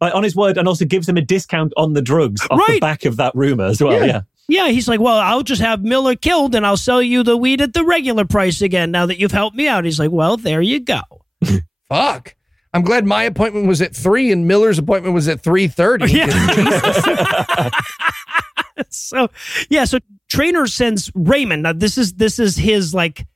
Like, on his word, and also gives him a discount on the drugs off the back of that rumor as well. Yeah. Yeah. yeah, he's like, well, I'll just have Miller killed and I'll sell you the weed at the regular price again now that you've helped me out. He's like, well, there you go. Fuck. I'm glad my appointment was at three and Miller's appointment was at three thirty. Yeah. so yeah, so trainer sends Raymond. Now this is this is his like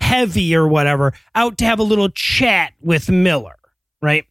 heavy or whatever out to have a little chat with Miller, right?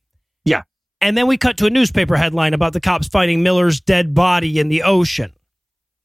Yeah. And then we cut to a newspaper headline about the cops finding Miller's dead body in the ocean.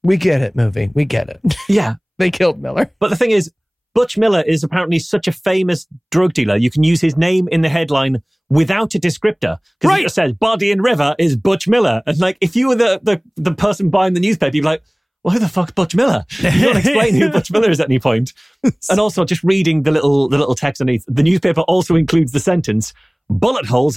we get it, movie. We get it. Yeah. they killed Miller. But the thing is, Butch Miller is apparently such a famous drug dealer. You can use his name in the headline without a descriptor. Because Right. it just says body in river is Butch Miller. And like, if you were the, the, the person buying the newspaper, you'd be like, well, who the fuck's Butch Miller? You don't explain who Butch Miller is at any point. And also just reading the little, the little text underneath. The newspaper also includes the sentence, bullet holes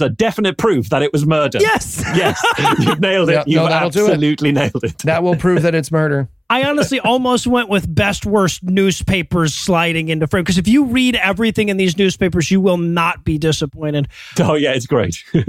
are definite proof that it was murder. Yes. Yes. You've nailed it. Yeah, You've no, that'll it. absolutely nailed it. That will prove that it's murder. I honestly almost went with best worst newspapers sliding into frame because if you read everything in these newspapers, you will not be disappointed. Oh, yeah, it's great.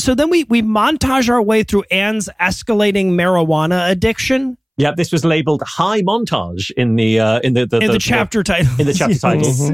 So then we we montage our way through Anne's escalating marijuana addiction Yeah, this was labeled high montage in the uh, in the the, in the, chapter title. in the chapter titles.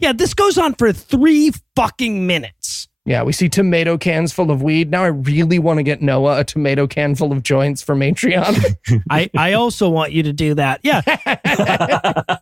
Yeah, this goes on for three fucking minutes. Yeah, we see tomato cans full of weed. Now I really want to get Noah a tomato can full of joints for Matreon. I I also want you to do that. Yeah,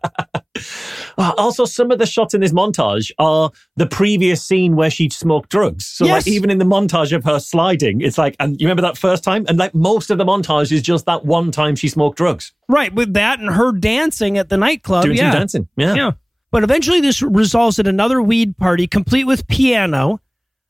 Uh, also, some of the shots in this montage are the previous scene where she smoked drugs. So, Yes. like, even in the montage of her sliding, it's like, and you remember that first time? And like, most of the montage is just that one time she smoked drugs, right. With that and her dancing at the nightclub. doing yeah, some dancing. Yeah. yeah. But eventually, this resolves in another weed party, complete with piano.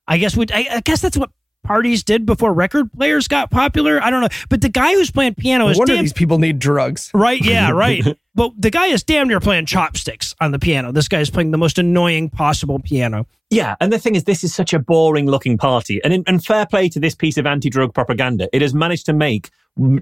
I guess we. I, I guess that's what parties did before record players got popular. I don't know, but the guy who's playing piano No is wonder damn, these people need drugs. right. Yeah, right. but the guy is damn near playing chopsticks on the piano. This guy is playing the most annoying possible piano. Yeah, and the thing is, this is such a boring looking party. And, in, and fair play to this piece of anti drug propaganda. It has managed to make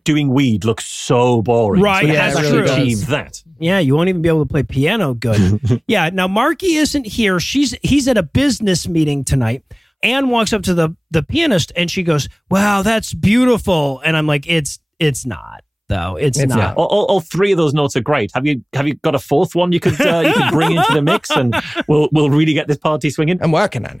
doing weed look so boring. Right, So yeah, has it actually really achieved that. Yeah, you won't even be able to play piano good. yeah, now Marky isn't here. She's he's at a business meeting tonight. Anne walks up to the the pianist and she goes, "Wow, that's beautiful." And I'm like, "It's it's not though. It's, It's not." not. All, all, all three of those notes are great. Have you have you got a fourth one you could uh, you could bring into the mix, and we'll we'll really get this party swinging. I'm working on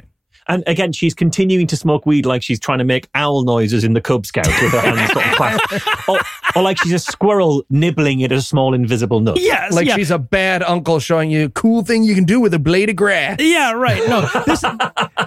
it. And again, she's continuing to smoke weed like she's trying to make owl noises in the Cub Scouts with her hands sort of clasped, or, or like she's a squirrel nibbling at a small invisible nut. Yes, Like yeah. she's a bad uncle showing you cool thing you can do with a blade of grass. Yeah, right. No, this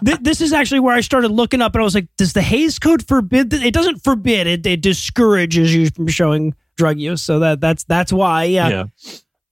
th- this is actually where I started looking up, and I was like, "Does the Hays Code forbid?" Th-? It doesn't forbid it. It discourages you from showing drug use. So that that's that's why. Yeah. Yeah.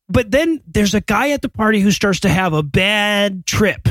But then there's a guy at the party who starts to have a bad trip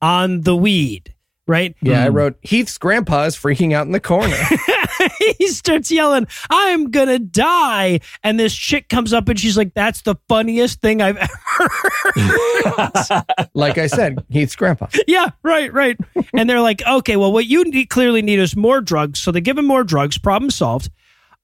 on the weed. Right? Yeah, I hmm. wrote Heath's grandpa is freaking out in the corner. he starts yelling, "I'm gonna die!" And this chick comes up and she's like, "That's the funniest thing I've ever." Heard. like I said, Heath's grandpa. Yeah, right, right. and they're like, okay, well, what you need, clearly need is more drugs. So they give him more drugs. Problem solved.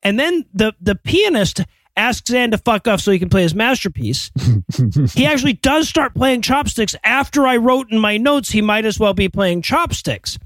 And then the the pianist asks Anne to fuck off so he can play his masterpiece. he actually does start playing chopsticks after I wrote in my notes he might as well be playing chopsticks.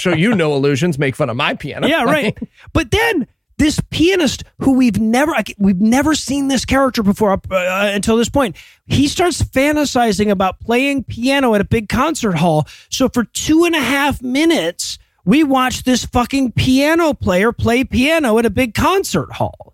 So you know illusions make fun of my piano. yeah, right. But then this pianist, who we've never we've never seen this character before up, uh, until this point, he starts fantasizing about playing piano at a big concert hall. So for two and a half minutes, we watch this fucking piano player play piano at a big concert hall.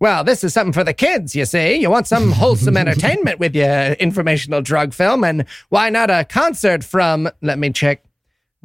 Well, this is something for the kids, you see. You want some wholesome entertainment with your informational drug film, and why not a concert from, let me check,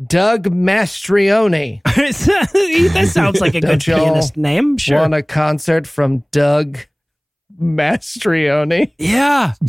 Doug Mastrioni. that sounds like a good Don't y'all pianist name. Sure. Want a concert from Doug Mastrioni? yeah.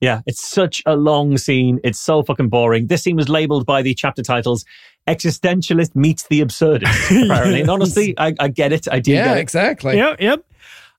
Yeah, it's such a long scene. It's so fucking boring. This scene was labeled by the chapter titles "Existentialist meets the absurdist." Apparently, and honestly, I, I get it. I do Yeah, get it. exactly. Yep, yep.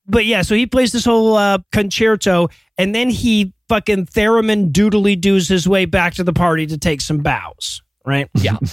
But yeah, so he plays this whole uh, concerto, and then he fucking theremin doodly doos his way back to the party to take some bows, right? Yeah.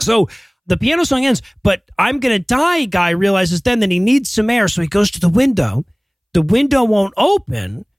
So the piano song ends, but I'm gonna die guy realizes then that he needs some air, so he goes to the window, the window won't open.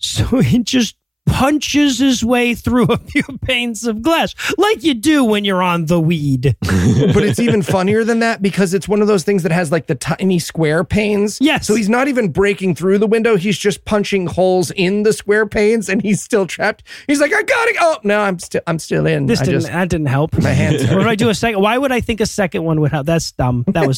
So he just punches his way through a few panes of glass, like you do when you're on the weed. but it's even funnier than that because it's one of those things that has like the tiny square panes. Yes. So he's not even breaking through the window. He's just punching holes in the square panes and he's still trapped. He's like, I got it. Oh no, I'm still I'm still in. This I didn't just- that didn't help. my hands What hurt. I do a second? Why would I think a second one would help? That's dumb. That was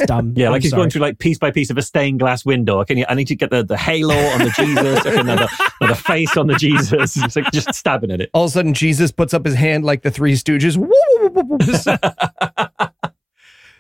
dumb. Yeah, I'm like he's going through like piece by piece of a stained glass window. I can, I need to get the, the halo on the Jesus, I can the, the face on the Jesus. It's like just stabbing at it. All of a sudden, Jesus puts up his hand like the Three Stooges.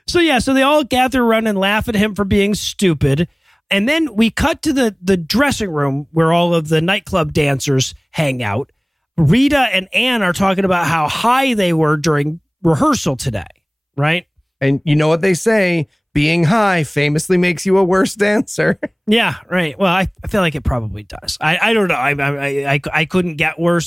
So yeah, so they all gather around and laugh at him for being stupid. And then we cut to the the dressing room where all of the nightclub dancers hang out. Rita and Anne are talking about how high they were during rehearsal today, right? and you know what they say? Being high famously makes you a worse dancer. Yeah, right. Well, I, I feel like it probably does. I, I don't know. I, I I I couldn't get worse,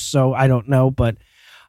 so I don't know. But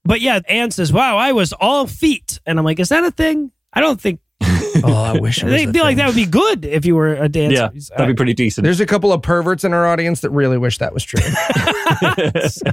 but yeah, Anne says, "Wow, I was all feet," and I'm like, "Is that a thing?" I don't think. oh, I wish. It was I a feel like that would be good if you were a dancer. Yeah, that'd be uh, pretty decent. There's a couple of perverts in our audience that really wish that was true.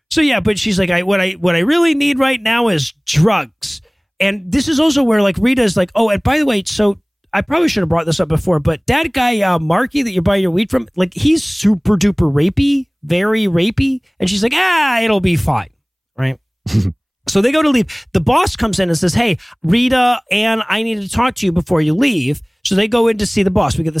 So yeah, but she's like, I what I what I really need right now is drugs. And this is also where like Rita's like, oh, and by the way, so I probably should have brought this up before, but that guy uh, Marky that you're buying your weed from, like he's super duper rapey, very rapey. And she's like, ah, it'll be fine, right? so they go to leave. The boss comes in and says, hey, Rita, and I need to talk to you before you leave. So they go in to see the boss. We get the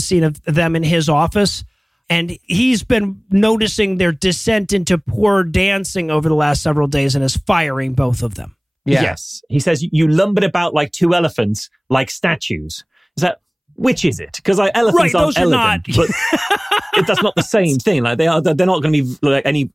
scene of them in his office. And he's been noticing their descent into poor dancing over the last several days and is firing both of them. Yeah. Yes. He says, You lumbered about like two elephants, like statues. Is that. Which is it? Because like elephants Right, aren't are elegant, not- but it- that's not the same thing. Like they are, they're not going to be like any.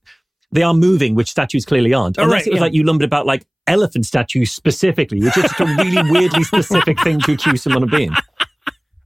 They are moving, which statues clearly aren't. Oh, Unless right, it was yeah. like you lumbered about like elephant statues specifically, which is just a really weirdly specific thing to accuse someone of being.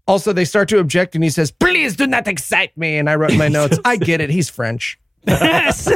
Also, they start to object, and he says, "Please do not excite me." And I wrote my notes, "I get it. He's French." Yes.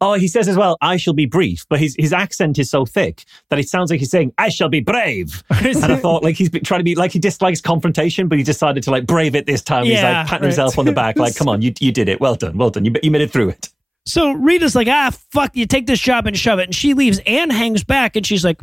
Oh, he says as well, I shall be brief, but his, his accent is so thick that it sounds like he's saying, I shall be brave. and I thought like he's been trying to be like he dislikes confrontation, but he decided to like brave it this time. he's like patting right. himself on the back, like, come on, you, you did it. Well done. Well done. You, you made it through it. so Rita's like, ah, fuck, you take this job and shove it. And she leaves. Anne hangs back and she's like,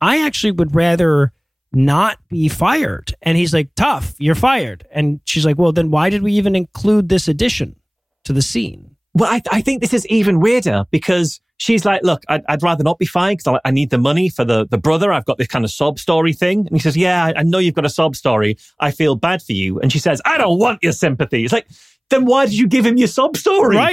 I actually would rather not be fired. And he's like, tough, you're fired. And she's like, well, then why did we even include this addition to the scene? Well, I, I think this is even weirder because she's like, look, I'd, I'd rather not be fired because I, I need the money for the, the brother. I've got this kind of sob story thing. And he says, yeah, I, I know you've got a sob story. I feel bad for you. And she says, I don't want your sympathy. It's like, then why did you give him your sob story? Right.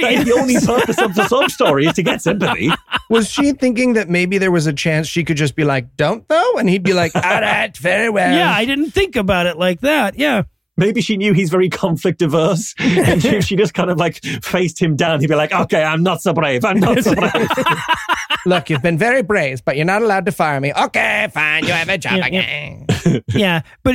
That is the only purpose of the sob story is to get sympathy. Was she thinking that maybe there was a chance she could just be like, "Don't though," and he'd be like, "All right, very well." yeah, I didn't think about it like that. Yeah. Maybe she knew he's very conflict averse. And if she just kind of like faced him down, he'd be like, okay, I'm not so brave. I'm not so brave. Look, you've been very brave, but you're not allowed to fire me. Okay, fine. You have a job Yeah, again. yeah, but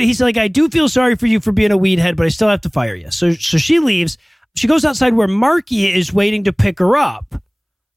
he's like, I do feel sorry for you for being a weed head, but I still have to fire you. So, so she leaves. She goes outside where Marky is waiting to pick her up,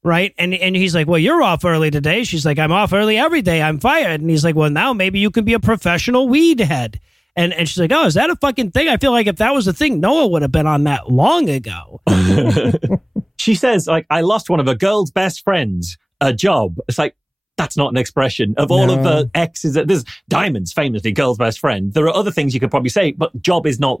right? And and he's like, Well, you're off early today. She's like, I'm off early every day. I'm fired. And he's like, Well, now maybe you can be a professional weed head. And and she's like, Oh, is that a fucking thing? I feel like if that was a thing, Noah would have been on that long ago. she says, like, I lost one of a girl's best friends, a job. It's like, that's not an expression of all of the exes. that There's diamonds, famously girl's best friend. There are other things you could probably say, but job is not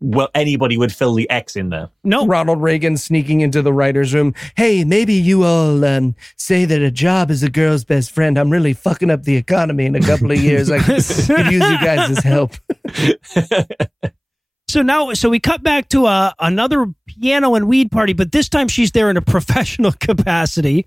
well. Anybody would fill the X in there. No, Ronald Reagan sneaking into the writer's room. Hey, maybe you all um, say that a job is a girl's best friend. I'm really fucking up the economy in a couple of years. I could, could use you guys' help. So now, so we cut back to a, another piano and weed party, but this time she's there in a professional capacity.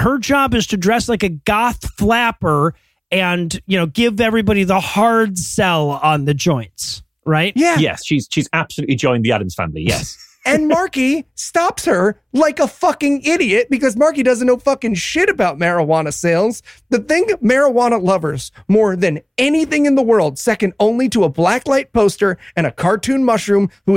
Her job is to dress like a goth flapper and, you know, give everybody the hard sell on the joints, right? Yeah. Yes, she's she's absolutely joined the Addams family. Yes. And Marky stops her like a fucking idiot because Marky doesn't know fucking shit about marijuana sales. The thing marijuana lovers more than anything in the world, second only to a blacklight poster and a cartoon mushroom who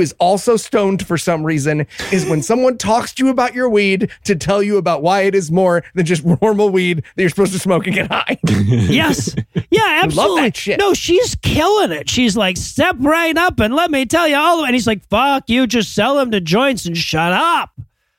is also stoned for some reason, is when someone talks to you about your weed to tell you about why it is more than just normal weed that you're supposed to smoke and get high. yes. Yeah, absolutely. that shit. No, she's killing it. She's like, step right up and let me tell you all. And he's like, fuck you, just sell them to joints and shut up.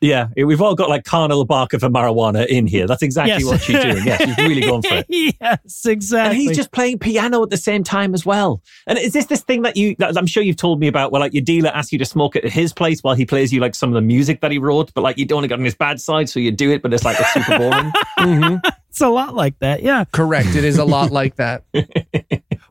Yeah, we've all got like carnal barker for marijuana in here. That's exactly Yes. what she's doing. Yeah, she's really going for it. yes, exactly. And he's just playing piano at the same time as well. And is this this thing that you that I'm sure you've told me about where like your dealer asks you to smoke at his place while he plays you like some of the music that he wrote, but like you don't want to get on his bad side, so you do it, but it's like it's super boring. it's a lot like that. Yeah. Correct. It is a lot like that.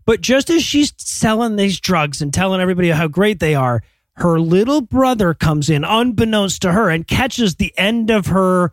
But just as she's selling these drugs and telling everybody how great they are, her little brother comes in unbeknownst to her and catches the end of her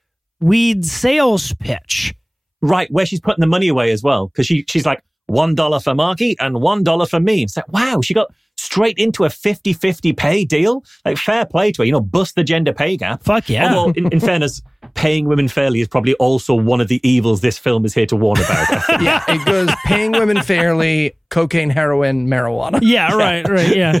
weed sales pitch. right, where she's putting the money away as well. Because she she's like one dollar for Marky and one dollar for me. It's like, wow, she got straight into a 50-50 pay deal. Like fair play to her, you know, bust the gender pay gap. Fuck yeah. Although, in, in fairness, paying women fairly is probably also one of the evils this film is here to warn about. Yeah, it goes paying women fairly, cocaine, heroin, marijuana. Yeah, right, right, yeah.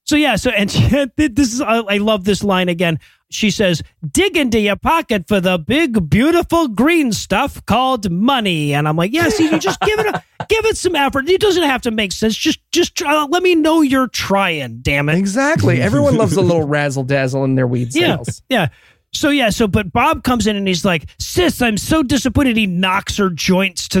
so yeah, so and she, this is I, I love this line again. She says, "Dig into your pocket for the big, beautiful green stuff called money." And I'm like, "Yeah, see, you just give it a give it some effort. It doesn't have to make sense. Just just try, uh, let me know you're trying. Damn it." Exactly. Everyone loves a little razzle dazzle in their weed Yeah, yeah. So yeah, so but Bob comes in and he's like, "Sis, I'm so disappointed." He knocks her joints to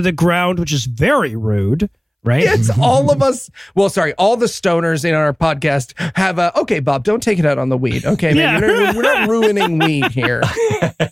the ground, which is very rude, right? It's all of us. Well, sorry, all the stoners in our podcast have a. Okay, Bob, don't take it out on the weed. Okay, man, Yeah. you're not- we're not ruining weed here.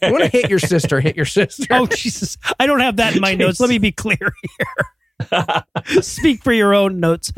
You want to hit your sister? Hit your sister. Oh Jesus! I don't have that in my notes. Let me be clear here. Speak for your own notes.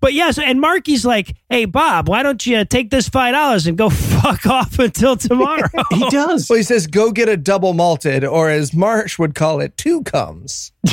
But yes, and Marky's like, "Hey Bob, why don't you take this five dollars and go fuck off until tomorrow?" he does. Well, he says, "Go get a double malted," or as Marsh would call it, two comes.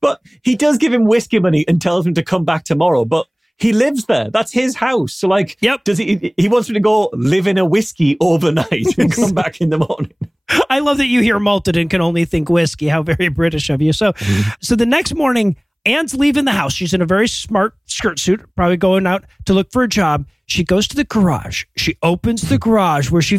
But he does give him whiskey money and tells him to come back tomorrow. But he lives there. That's his house. So like, Yep. Does he? He wants him to go live in a whiskey overnight and come back in the morning. I love that you hear malted and can only think whiskey. How very British of you. So, so the next morning, Anne's leaving the house. She's in a very smart skirt suit, probably going out to look for a job. She goes to the garage. She opens the garage where she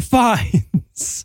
finds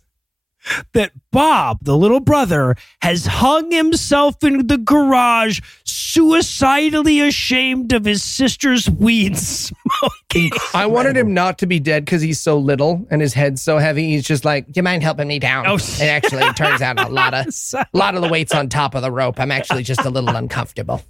that Bob, the little brother, has hung himself in the garage, suicidally ashamed of his sister's weed smoking. I wanted him not to be dead because he's so little and his head's so heavy. He's just like, "Do you mind helping me down?" Oh. and actually, it turns out a lot of a lot of the weight's on top of the rope. I'm actually just a little uncomfortable.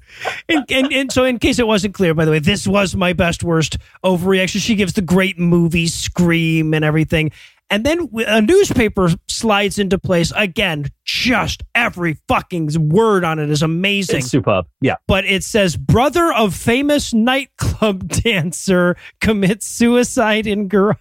and, and, and so, in case it wasn't clear, by the way, this was my best worst overreaction. She gives the great movie scream and everything. And then a newspaper slides into place again. Just every fucking word on it is amazing. It's superb. Yeah. but it says brother of famous nightclub dancer commits suicide in garage.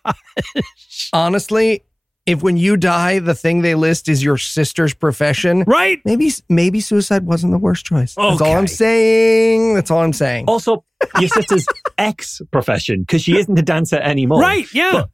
Honestly, if when you die, the thing they list is your sister's profession, Right? maybe maybe suicide wasn't the worst choice. That's all I'm saying. That's all I'm saying. Also, your sister's ex profession because she isn't a dancer anymore. Right? Yeah. But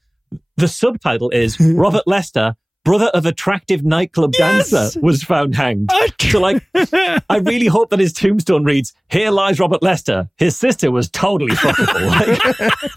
the subtitle is Robert Lester, brother of attractive nightclub Yes! dancer, was found hanged. So, like, I really hope that his tombstone reads, "Here lies Robert Lester. His sister was totally fuckable."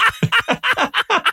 Like,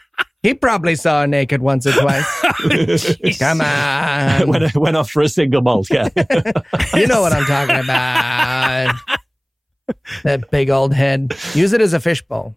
He probably saw her naked once or twice. Come on. went, went off for a single malt. Yeah. You know what I'm talking about. that big old head. Use it as a fishbowl.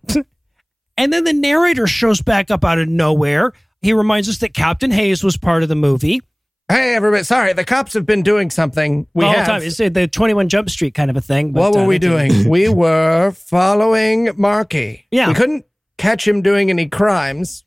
And then the narrator shows back up out of nowhere. He reminds us that Captain Hayes was part of the movie. Hey, everybody. Sorry, the cops have been doing something. We all the have. time. It's the 21 Jump Street kind of a thing. what were uh, we doing? we were following Marky. Yeah. We couldn't catch him doing any crimes.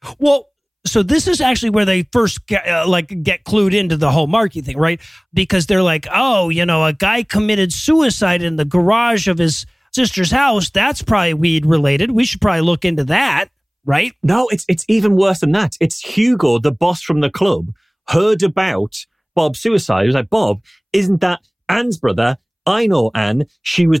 Well, so this is actually where they first get, uh, like get clued into the whole Marky thing, right? Because they're like, oh, you know, a guy committed suicide in the garage of his sister's house. That's probably weed related. We should probably look into that, right? No, it's it's even worse than that. It's Hugo, the boss from the club, heard about Bob's suicide. He was like, Bob, isn't that Anne's brother? I know Anne, she was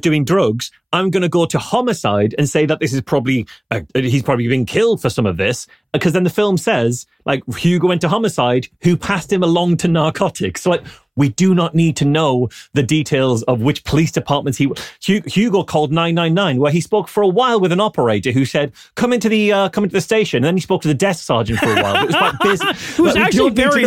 doing drugs. I'm going to go to homicide and say that this is probably, uh, he's probably been killed for some of this. Because then the film says, like, Hugo went to homicide, who passed him along to narcotics. So, like, we do not need to know the details of which police departments he. Hugo called 999, where he spoke for a while with an operator who said, "Come into the uh, come into the station." And then he spoke to the desk sergeant for a while. It was quite busy. it was actually very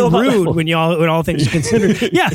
rude when y'all when all things considered. yeah,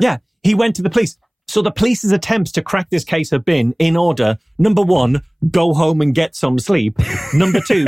yeah. He went to the police. So the police's attempts to crack this case have been in order. Number one, go home and get some sleep. Number two,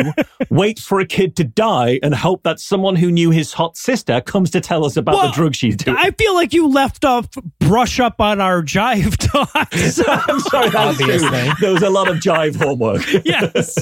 wait for a kid to die and hope that someone who knew his hot sister comes to tell us about well, the drug she's doing. I feel like you left off brush up on our jive talk. So. I'm sorry, Obviously. There was a lot of jive homework. yes.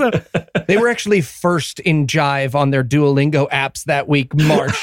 they were actually first in jive on their Duolingo apps that week, March,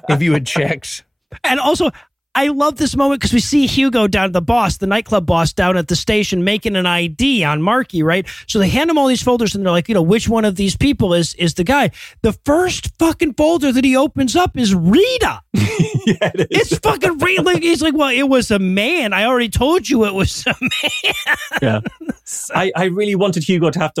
if you had checked. And also, I love this moment because we see Hugo down the boss, the nightclub boss down at the station making an ID on Marky, right? So they hand him all these folders and they're like, you know, which one of these people is is the guy? The first fucking folder that he opens up is Rita. yeah, it is. It's fucking Rita. Like, he's like, well, it was a man. I already told you it was a man. Yeah. so, I, I really wanted Hugo to have to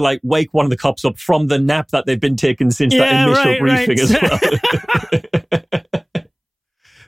like wake one of the cops up from the nap that they've been taking since yeah, that initial right, briefing right. as well.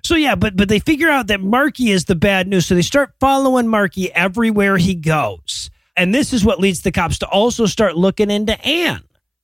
So yeah, but but they figure out that Marky is the bad news, so they start following Marky everywhere he goes, and this is what leads the cops to also start looking into Anne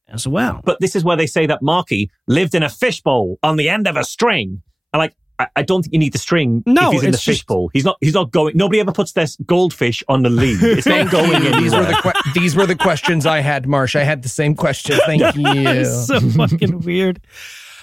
as well. But this is where they say that Marky lived in a fishbowl on the end of a string, and like. I don't think you need the string no, if he's in the fishbowl. He's not. He's not going. Nobody ever puts their goldfish on the lead. It's not going in. These were the que- these were the questions I had, Marsh. I had the same question. Thank you. so fucking weird.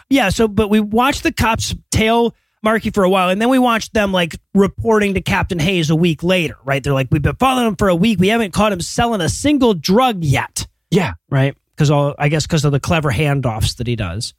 Yeah. So, but we watched the cops tail Marky for a while. And then we watched them like reporting to Captain Hayes a week later, right? They're like, we've been following him for a week. We haven't caught him selling a single drug yet. Yeah. Right. Because all, I guess because of the clever handoffs that he does.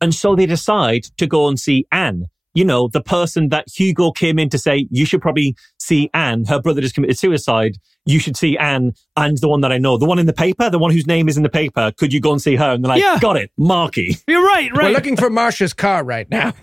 And so they decide to go and see Anne you know, the person that Hugo came in to say, you should probably see Anne. Her brother just committed suicide. You should see Anne and the one that I know, the one in the paper, the one whose name is in the paper. Could you go and see her? And they're like, yeah. got it, Marky. You're right, right. We're looking for Marsha's car right now.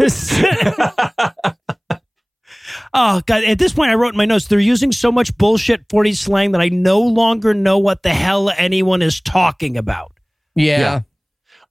oh, God. At this point, I wrote in my notes, they're using so much bullshit 40 slang that I no longer know what the hell anyone is talking about. Yeah. yeah.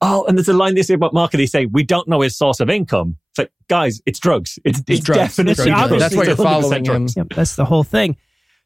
Oh, and there's a line they say about Marky. They say, we don't know his source of income. It's like, guys, it's drugs. It's, it's, it's drugs. definitely drugs. drugs. That's why you're following him. Yep, that's the whole thing.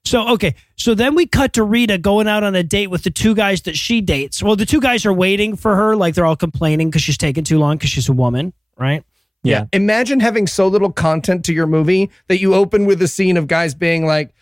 So, okay. So then we cut to Rita going out on a date with the two guys that she dates. Well, the two guys are waiting for her. Like they're all complaining because she's taking too long because she's a woman, right? Yeah. yeah. Imagine having so little content to your movie that you open with a scene of guys being like,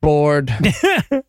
bored.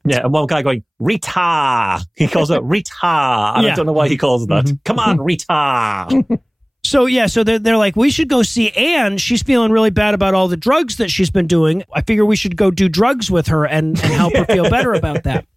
yeah, and one guy going, Rita. He calls it Rita. And yeah. I don't know why he calls it that. Mm-hmm. Come on, Rita. So yeah, so they're, they're like, we should go see Anne. She's feeling really bad about all the drugs that she's been doing. I figure we should go do drugs with her and, and help her feel better about that.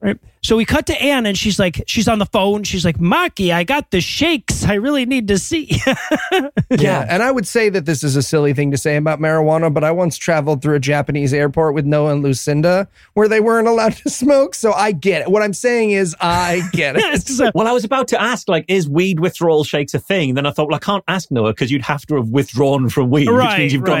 Right. So we cut to Anne and she's like, she's on the phone. She's like, Marky, I got the shakes. I really need to see. yeah. yeah. And I would say that this is a silly thing to say about marijuana, but I once traveled through a Japanese airport with Noah and Lucinda where they weren't allowed to smoke. So I get it. What I'm saying is, I get it. so, well, I was about to ask, like, is weed withdrawal shakes a thing? Then I thought, well, I can't ask Noah because you'd have to have withdrawn from weed, right, which means you've right.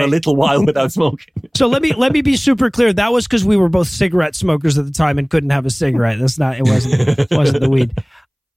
gone a little while without smoking. so let me let me be super clear. That was because we were both cigarette smokers at the time and couldn't have a cigarette. That's not. It wasn't wasn't the weed.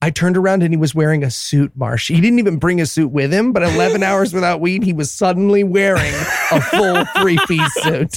I turned around and he was wearing a suit, Marsh. He didn't even bring a suit with him, but 11 hours without weed, he was suddenly wearing a full three piece suit.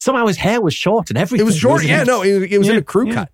Somehow his hair was short and everything. It was short. Yeah, it? no, it, it was yeah, in a crew yeah. cut.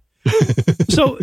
so,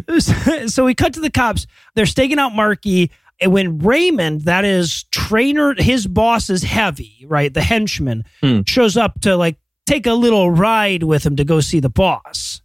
so we cut to the cops. They're staking out Marky. And when Raymond, that is trainer, his boss is heavy, right? The henchman hmm. shows up to like take a little ride with him to go see the boss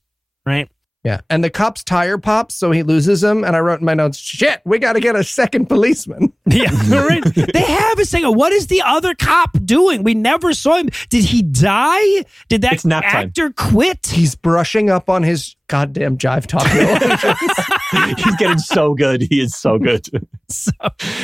right? Yeah. And the cop's tire pops, so he loses him. And I wrote in my notes, shit, we got to get a second policeman. Yeah. Right? they have a second. What is the other cop doing? We never saw him. Did he die? Did that actor time. quit? He's brushing up on his goddamn jive talk. He's getting so good. He is so good. so,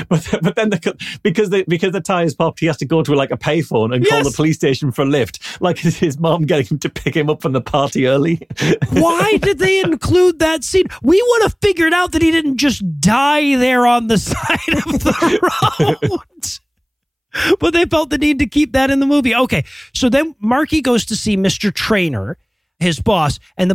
but but then the, because the because the tires popped, he has to go to like a payphone and yes. call the police station for a lift. Like his mom getting him to pick him up from the party early. Why did they include that scene? We would have figured out that he didn't just die there on the side of the road. but they felt the need to keep that in the movie. Okay. So then Marky goes to see Mr. Trainer, his boss, and the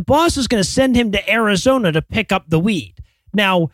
boss is going to send him to Arizona to pick up the weed. Now,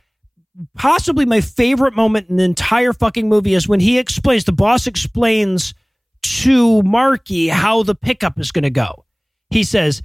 possibly my favorite moment in the entire fucking movie is when he explains, the boss explains to Marky how the pickup is going to go. He says,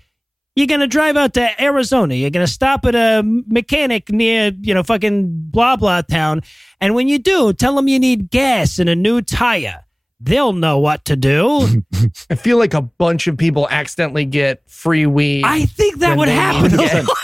you're going to drive out to Arizona. You're going to stop at a mechanic near, you know, fucking blah, blah town. And when you do, tell them you need gas and a new tire. They'll know what to do. I feel like a bunch of people accidentally get free weed. I think that would happen.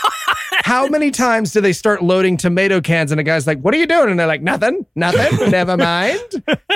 How many times do they start loading tomato cans and a guy's like, What are you doing? And they're like, Nothing, nothing, never mind.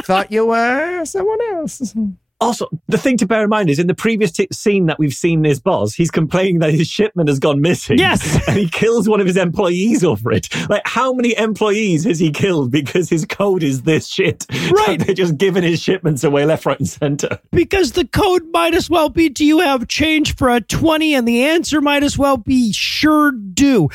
Thought you were someone else. Also, the thing to bear in mind is in the previous t- scene that we've seen this boss, he's complaining that his shipment has gone missing. Yes. And he kills one of his employees over it. Like, how many employees has he killed because his code is this shit? Right. They're just giving his shipments away left, right, and center. because the code might as well be do you have change for a 20 and the answer might as well be sure do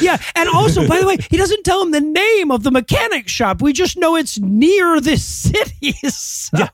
yeah and also by the way he doesn't tell him the name of the mechanic shop we just know it's near this city so.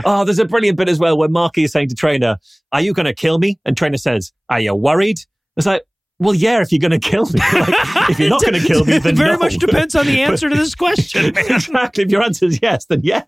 Oh, there's a brilliant bit as well where Marky is saying to Trainer, Are you going to kill me? And Trainer says, Are you worried? It's like, well, yeah, if you're going to kill me. Like, if you're not going to kill me, then It very no. much depends on the answer to this question exactly. If your answer is yes, then yeah.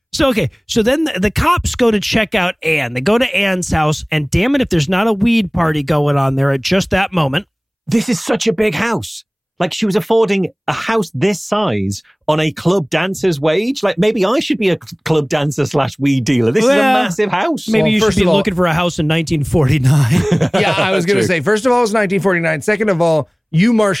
so okay so then the, the cops go to check out anne they go to anne's house and damn it if there's not a weed party going on there at just that moment This is such a big house. Like she was affording a house this size on a club dancer's wage. Like maybe I should be a club dancer slash weed dealer. This is a massive house. maybe Well, you first should be all- looking for a house in 1949 Yeah, I was going to say, first of all, it's 1949. Second of all, you, Marsh,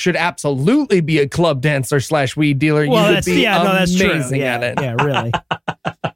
should absolutely be a club dancer slash weed dealer. well you would be yeah no that's amazing yeah, at it. yeah really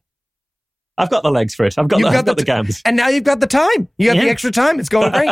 I've got the legs for it. I've got, You've the, got I've got the the gams. And now you've got the time. You have the extra time. It's going great.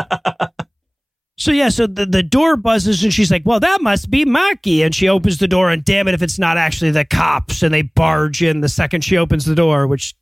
So yeah, so the, the door buzzes and she's like, "Well, that must be Marky." And she opens the door, and damn it, if it's not actually the cops, and they barge in the second she opens the door, which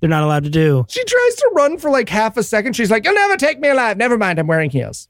they're not allowed to do. she tries to run for like half a second. She's like, You'll never take me alive. Never mind. I'm wearing heels.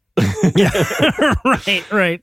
yeah. right, right.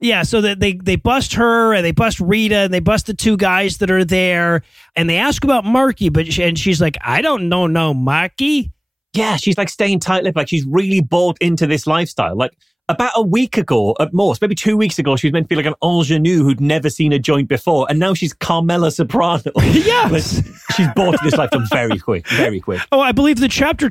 Yeah, so that they they bust her and they bust Rita and they bust the two guys that are there and they ask about Marky, but she, and she's like, "I don't know, no Marky." Yeah, she's like staying tight lipped. Like she's really bought into this lifestyle. Like about a week ago at most, maybe two weeks ago, she was meant to be like an ingenue who'd never seen a joint before. And now she's Carmela Soprano. Yes. She's bought into this lifestyle very quick, very quick. Oh, I believe the chapter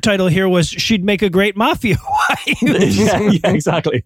title here was "She'd Make a Great Mafia Wife." yeah, yeah, exactly.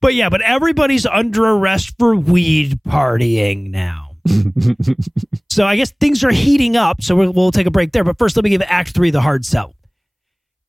But yeah, but everybody's under arrest for weed partying now. so I guess things are heating up. So we'll, we'll take a break there. But first, let me give Act Three the hard sell.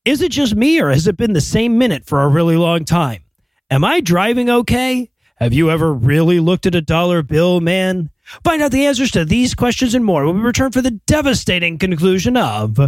Is it just me, or has it been the same minute for a really long time? Am I driving okay? Have you ever really looked at a dollar bill, man? Find out the answers to these questions and more when we return for the devastating conclusion of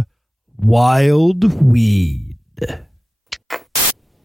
Wild Weed.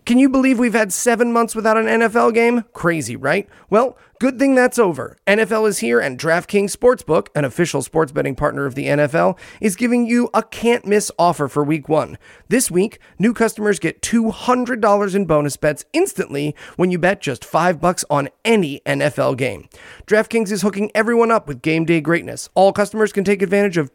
Can you believe we've had seven months without an NFL game? Crazy, right? Well, good thing that's over. NFL is here, and DraftKings Sportsbook, an official sports betting partner of the NFL, is giving you a can't miss offer for week one. This week, new customers get $200 in bonus bets instantly when you bet just five bucks on any NFL game. DraftKings is hooking everyone up with game day greatness. All customers can take advantage of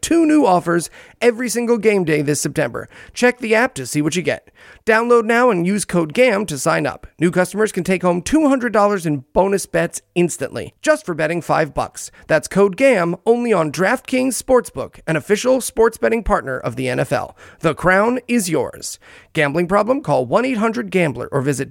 two new offers every single game day this September. Check the app to see what you get. Download now and use code GAM to sign up. New customers can take home $200 in bonus bets instantly, just for betting 5 bucks. That's code GAM only on DraftKings Sportsbook, an official sports betting partner of the NFL. The crown is yours. Gambling problem? Call 1-800-GAMBLER or visit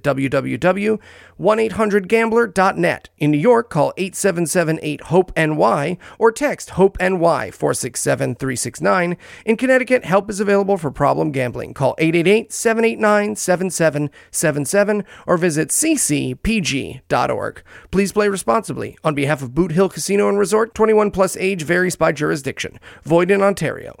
www.1800gambler.net. In New York, call 877-8-HOPE-NY or text HOPE-NY 467-369. In Connecticut, help is available for problem gambling. Call 888-789-7777 or visit ccpg.org. Please play responsibly. On behalf of Boot Hill Casino and Resort, 21 plus age varies by jurisdiction. Void in Ontario.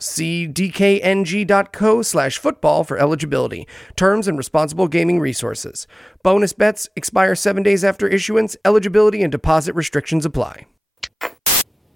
See dkng.co slash football for eligibility. Terms and responsible gaming resources. Bonus bets expire seven days after issuance. Eligibility and deposit restrictions apply.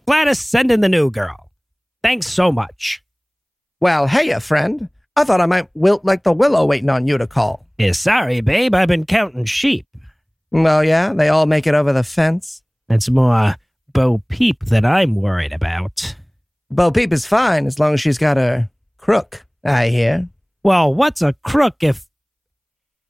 Gladys, send in the new girl. Thanks so much. Well, hey, friend. I thought I might wilt like the willow waiting on you to call. Yeah, sorry, babe. I've been counting sheep. Well, yeah, they all make it over the fence. It's more Bo Peep that I'm worried about. Bo Peep is fine as long as she's got her crook, I hear. Well, what's a crook if?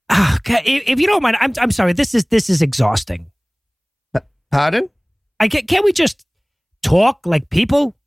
Ah, if if you don't mind, I'm I'm sorry. This is this is exhausting. Pardon? I can, can't we just talk like people?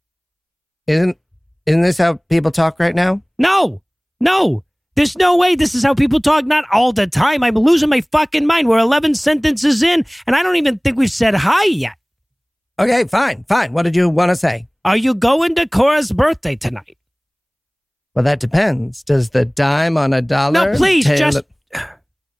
Isn't isn't this how people talk right now? No, no. There's no way this is how people talk. Not all the time. I'm losing my fucking mind. We're 11 sentences in, and I don't even think we've said hi yet. Okay, fine, fine. What did you want to say? Are you going to Cora's birthday tonight? Well, that depends. Does the dime on a dollar? No, please, tail just-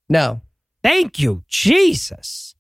No. Thank you, Jesus.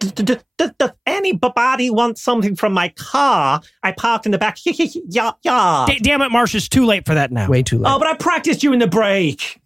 Does anybody want something from my car? I parked in the back. yeah, yeah. D- damn it, Marsh, it's too late for that now. Way too late. Oh, but I practiced you in the break.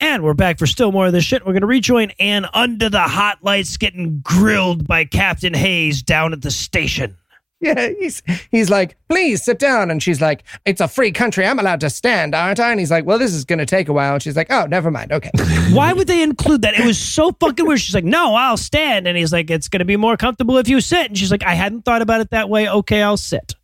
And we're back for still more of this shit. We're going to rejoin Anne under the hot lights getting grilled by Captain Hayes down at the station. Yeah, he's he's like, please sit down. And she's like, it's a free country. I'm allowed to stand, aren't I? And he's like, well, this is going to take a while. And she's like, oh, never mind. Okay. Why would they include that? It was so fucking weird. She's like, no, I'll stand. And he's like, it's going to be more comfortable if you sit. And she's like, I hadn't thought about it that way. Okay, I'll sit.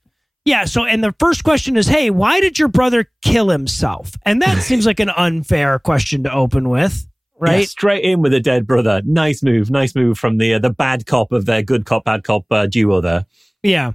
Yeah. So, and the first question is, hey, why did your brother kill himself? And that seems like an unfair question to open with, Yeah, right? straight in with a dead brother. Nice move. Nice move from the uh, the bad cop of their good cop bad cop uh, duo there. Yeah.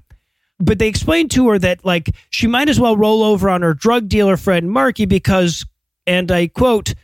But they explained to her that like she might as well roll over on her drug dealer friend Marky because, and I quote,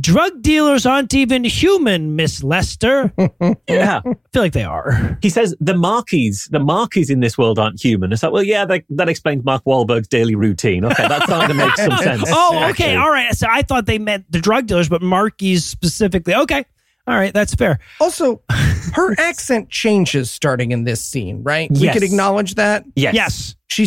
drug dealers aren't even human, Miss Lester. Yeah. I feel like they are. He says the Markies, the Markies in this world aren't human. It's like, well, yeah, that, that explains Mark Wahlberg's daily routine. Okay, that's starting to make some sense. Oh, okay. actually. All right. So I thought they meant the drug dealers, but Marky's specifically. Okay. All right. That's fair. Also, her accent changes starting in this scene, right? Yes. We Yes. could acknowledge that. Yes. Yes. She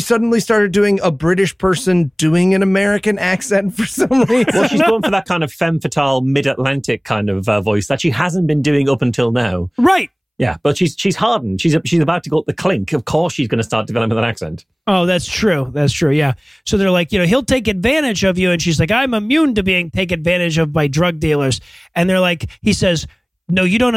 suddenly started doing a British person doing an American accent for some reason. Well, she's going for that kind of femme fatale, mid-Atlantic kind of uh, voice that she hasn't been doing up until now. Right. Yeah, but she's she's hardened. She's she's about to go up the clink. Of course, she's going to start developing an accent. Oh, that's true. That's true. Yeah. So they're like, you know, he'll take advantage of you. And she's like, I'm immune to being taken advantage of by drug dealers. And they're like, he says, no, you don't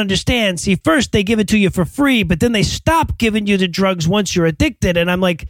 understand. See, first they give it to you for free, but then they stop giving you the drugs once you're addicted. And I'm like,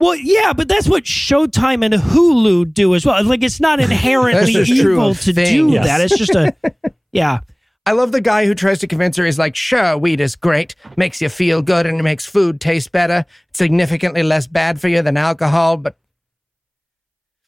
well, yeah, but that's what Showtime and Hulu do as well. Like, it's not inherently That's just true evil of to do. Yes. that. It's just a, yeah. I love the guy who tries to convince her is like, sure, weed is great, makes you feel good and it makes food taste better, It's significantly less bad for you than alcohol, but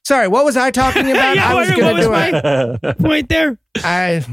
Sorry, what was I talking about? Yeah, I was going to do my- it. Point there. I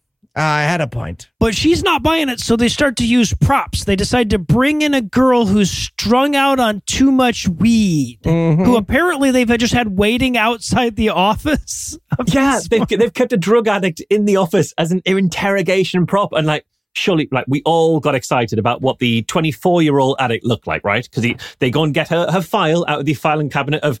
I had a point. But she's not buying it, so they start to use props. They decide to bring in a girl who's strung out on too much weed, Mm-hmm. who apparently they've just had waiting outside the office. of Yeah, they've they've kept a drug addict in the office as an interrogation prop, and like surely, like we all got excited about what the 24 year old addict looked like, right? Because they go and get her her file out of the filing cabinet of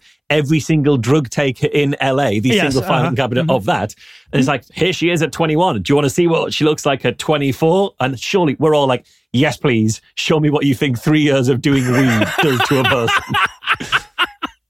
every single drug taker in LA, the Yes, single filing uh-huh. cabinet of that, and it's like here she is at 21. Do you want to see what she looks like at 24? And surely we're all like, yes, please, show me what you think three years of doing weed does to a person.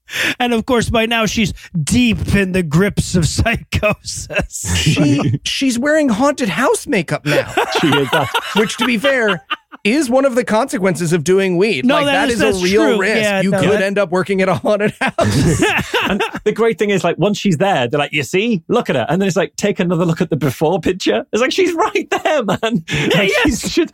And of course, by now she's deep in the grips of psychosis. She she's wearing haunted house makeup now, she is that. which to be fair is one of the consequences of doing weed. No, like that that is- is, a real true. risk. Yeah, you no, could that- end up working at a haunted house. And the great thing is, like, once she's there, they're like, you see, look at her. And then it's like, take another look at the before picture. It's like, she's right there, man. Like, she's, she's-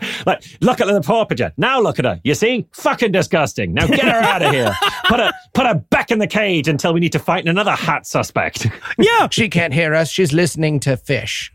like, look at the before picture. Now look at her. You see? Fucking disgusting. Now get her out of here. Put her, put her back in the cage until we need to fight another hot suspect. yeah. she can't hear us. She's listening to fish.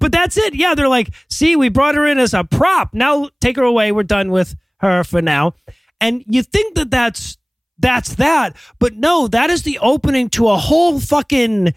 But that's it. Yeah, they're like, see, we brought her in as a prop. Now take her away. We're done with her for now. And you think that that's that's that, but no, that is the opening to a whole fucking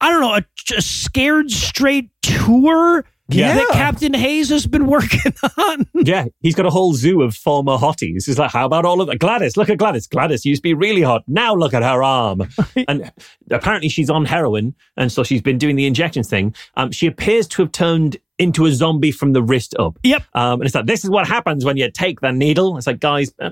I don't know, a, a scared straight tour Yeah. that Captain Hayes has been working on. yeah, he's got a whole zoo of former hotties. He's like, how about all of that? Gladys, look at Gladys. Gladys used to be really hot. Now look at her arm. and apparently she's on heroin. And so she's been doing the injections thing. Um, she appears to have turned into a zombie from the wrist up. Yep. Um, and it's like, this is what happens when you take the needle. It's like, guys, uh,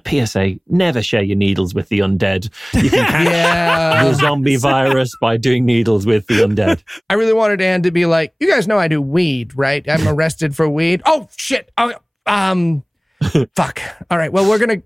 PSA, never share your needles with the undead. You can catch Yeah. the zombie virus by doing needles with the undead. I really wanted Anne to be like, you guys know I do weed, right? I'm arrested for weed. Oh shit. Oh, um, fuck. All right. Well, we're gonna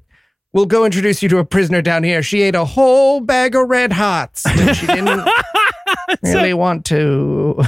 we'll go introduce you to a prisoner down here. She ate a whole bag of red hots. And she didn't really want to.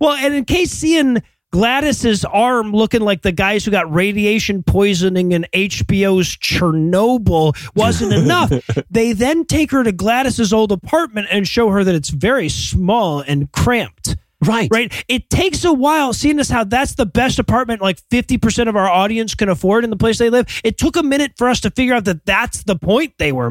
Well, and in case seeing Gladys's arm looking like the guys who got radiation poisoning in HBO's Chernobyl wasn't enough, they then take her to Gladys's old apartment and show her that it's very small and cramped. Right. Right. It takes a while, seeing as how that's the best apartment like 50% of our audience can afford in the place they live. It took a minute for us to figure out that that's the point they were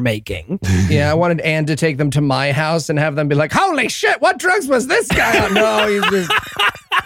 making. Yeah, I wanted Anne to take them to my house and have them be like, "Holy shit, what drugs was this guy on?" No, he's just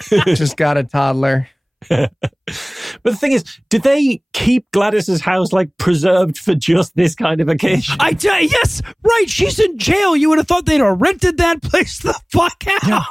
just got a toddler. But the thing is, did they keep Gladys's house like preserved for just this kind of occasion? I tell yes, right. She's in jail. You would have thought they'd have rented that place the fuck out.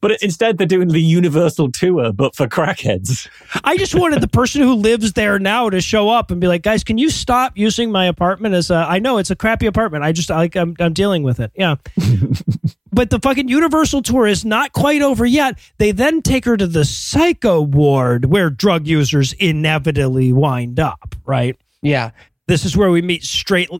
But instead, they're doing the Universal tour, but for crackheads. I just wanted the person who lives there now to show up and be like, guys, can you stop using my apartment as a? I know it's a crappy apartment. I just like I'm I'm dealing with it. Yeah. but the fucking Universal tour is not quite over yet. They then take her to the psycho ward where drug users inevitably wind up. Right. Yeah. This is where we meet Straight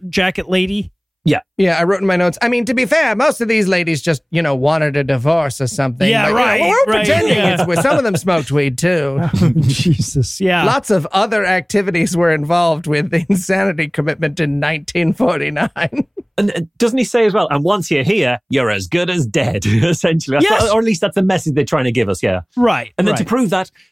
Jacket Lady. Yeah, Yeah, I wrote in my notes. I mean, to be fair, most of these ladies just, you know, wanted a divorce or something. Yeah, But, you know, right, we're right, pretending yeah. it's weird. Some of them smoked weed too. Oh, Jesus. Yeah. Lots of other activities were involved with the insanity commitment in 1949. And uh, doesn't he say as well? And once you're here, you're as good as dead, essentially. Yes. Or at least that's the message they're trying to give us, yeah. Right. And then to prove that,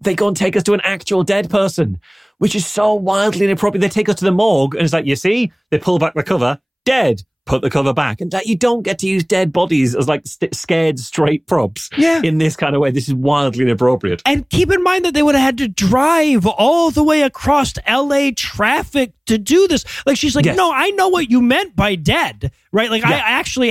they go and take us to an actual dead person, which is so wildly inappropriate. They take us to the morgue, and it's like, you see, they pull back the cover, dead. Put the cover back, and like, you don't get to use dead bodies as like st- scared straight props. Yeah. In this kind of way, this is wildly inappropriate. And keep in mind that they would have had to drive all the way across LA traffic to do this. Like she's like, Yes. no, I know what you meant by dead, right? Like I actually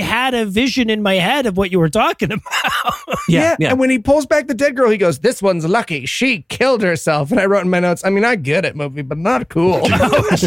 had a vision in my head of what you were talking about. Yeah, yeah. And when he pulls back the dead girl, he goes, This one's lucky. She killed herself. And I wrote in my notes, I mean, I get it, movie, but not cool. Oh,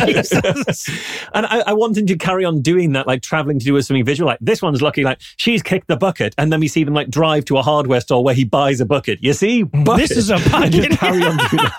and I, I want him to carry on doing that, like traveling to do with something visual. Like this one's lucky, like she's kicked the bucket, and then we see them like drive to a hardware store where he buys a bucket. You see, bucket. This is a And bucket. carry on doing that.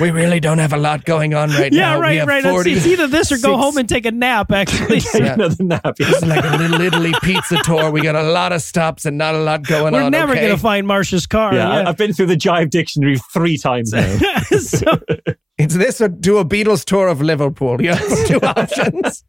We really don't have a lot going on right yeah, now. Yeah, right, have right. It's, 40 it's either this or go six- home and take a nap, actually. Take another nap. It's like a little Italy pizza tour. We got a lot of stops and not a lot going on. We're never okay? going to find Marsha's car. Yeah, I- Yeah. I've been through the Jive Dictionary three times now. so, It's this or do a Beatles tour of Liverpool. Yeah, two options.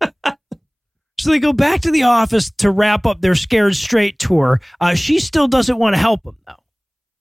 so they go back to the office to wrap up their Scared Straight tour. Uh, she still doesn't want to help them, though.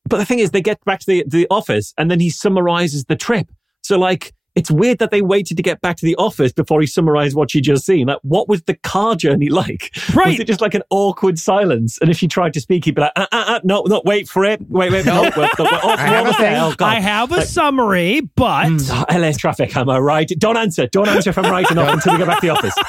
But the thing is, they get back to the, the office and then he summarizes the trip. So, like, it's weird that they waited to get back to the office before he summarized what she just seen. Like, what was the car journey like? Right. Was it just like an awkward silence? And if she tried to speak, he'd be like, uh, uh, uh, no, no, wait for it. Wait, wait, no. no, no, no, oh, I have a that? thing. Oh, I have a summary, but Oh, LA traffic, am I right? Don't answer. Don't answer if I'm right or not until we get back to the office.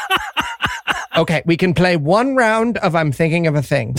Okay, we can play one round of I'm thinking of a thing,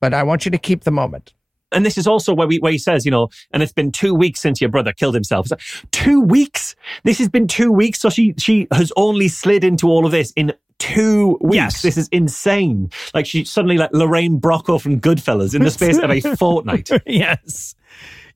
but I want you to keep the moment. And this is also where, we, where he says, you know, and it's been two weeks since your brother killed himself. Like, two weeks? This has been two weeks. So she, she has only slid into all of this in two weeks. Yes. This is insane. Like she's suddenly like Lorraine Bracco from Goodfellas in the space of a fortnight. yes.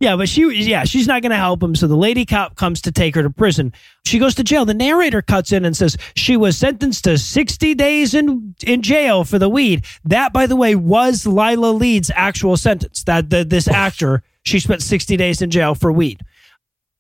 Yeah, but she, yeah, she's not going to help him. So the lady cop comes to take her to prison. She goes to jail. The narrator cuts in and says she was sentenced to 60 days in, in jail for the weed. That, by the way, was Lila Leeds' actual sentence. That the, this actor, she spent 60 days in jail for weed.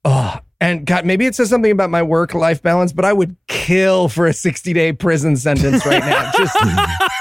Oh, and God, maybe it says something about my work life balance, but I would kill for a 60 day prison sentence right now. Just,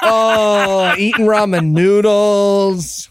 oh, eating ramen noodles.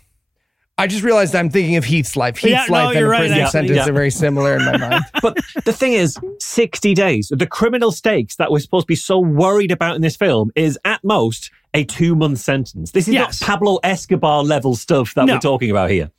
I just realized I'm thinking of Heath's life. Heath's Yeah, no, life and a right, prison actually, sentence yeah. are very similar in my mind. But the thing is, 60 days. The criminal stakes that we're supposed to be so worried about in this film is at most a two month sentence. This is Yes. not Pablo Escobar level stuff that No. we're talking about here.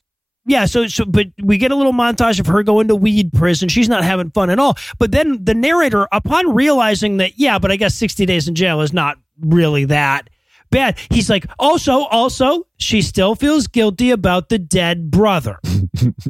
Yeah, so so but we get a little montage of her going to weed prison. She's not having fun at all. But then the narrator, upon realizing that, yeah, but I guess 60 days in jail is not really that, bad. He's like, also, also, she still feels guilty about the dead brother.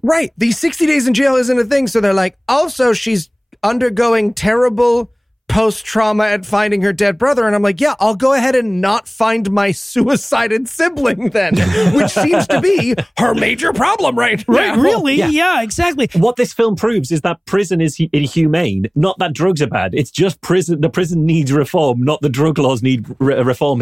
Right. The 60 days in jail isn't a thing. So they're like, also, she's undergoing terrible post trauma at finding her dead brother. And I'm like, yeah, I'll go ahead and not find my suicided sibling then, which seems to be her major problem right Right, now. really? yeah. Yeah. exactly. What this film proves is that prison is inhumane, not that drugs are bad. It's just prison. The prison needs reform, not the drug laws need re- reform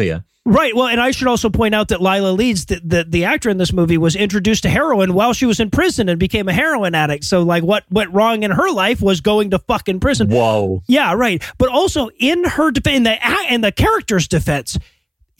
here. Right. Well, and I should also point out that Lila Leeds, the, the, the actor in this movie, was introduced to heroin while she was in prison and became a heroin addict. So, like, what went wrong in her life was going to fucking prison. Whoa. Yeah, right. But also in her defense, in the in the character's defense,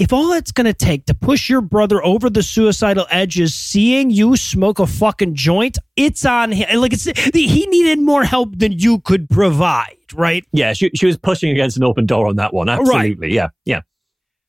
if all it's going to take to push your brother over the suicidal edge is seeing you smoke a fucking joint, it's on him. Like it's he needed more help than you could provide, right? Yeah, she, she was pushing against an open door on that one. Absolutely. Yeah. Yeah.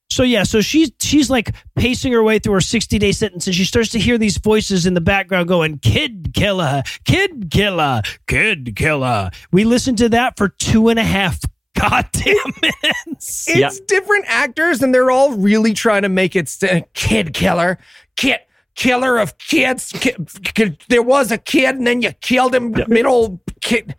So yeah, so she's she's like pacing her way through her 60 day sentence and she starts to hear these voices in the background going, Kid killer, kid killer, kid killer. We listened to that for two and a half goddamn minutes. It's Yeah. different actors, and they're all really trying to make it st- kid killer, kid killer of kids. Kid, kid- there was a kid, and then you killed him. Middle kid.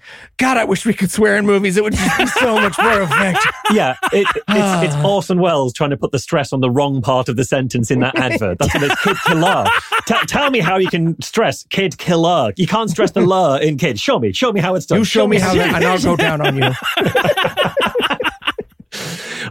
God, I wish we could swear in movies. It would just be so much more effective. Yeah. It, it's, it's ah. Orson Welles trying to put the stress on the wrong part of the sentence in that advert. That's what it's kid killer. T- tell me how you can stress kid killer. You can't stress the lur in kid. Show me. Show me how it's done. You show me how, that, and I'll go down on you.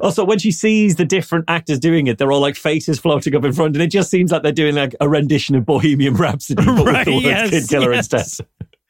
Also, when she sees the different actors doing it, they're all like faces floating up in front, and it just seems like they're doing like a rendition of Bohemian Rhapsody, but Right, with the words yes, "kid killer" yes. instead.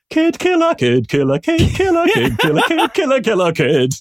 Kid killer, kid killer, kid killer, kid killer, kid killer, killer, kid.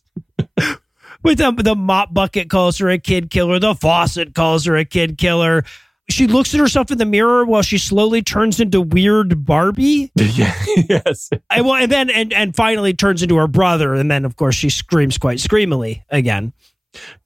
With the, the mop bucket calls her a kid killer, the faucet calls her a kid killer. She looks at herself in the mirror while she slowly turns into weird Barbie. Yeah, yes. I, well, and then and, and finally turns into her brother, and then of course she screams quite screamily again.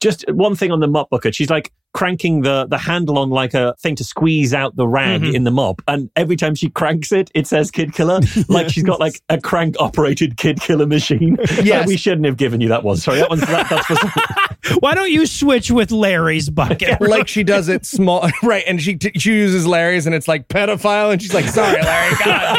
Just one thing on the mop bucket. She's like cranking the the handle on like a thing to squeeze out the rag Mhm. in the mop, and every time she cranks it, it says "kid killer." Like she's got like a crank operated kid killer machine. yeah Like, we shouldn't have given you that one. Sorry, that one's that, that's for Why don't you switch with Larry's bucket? like she does it small, right? And she t- she uses Larry's, and it's like pedophile, and she's like, "Sorry, Larry. God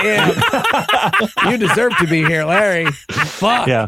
damn, you deserve to be here, Larry. Fuck." Yeah.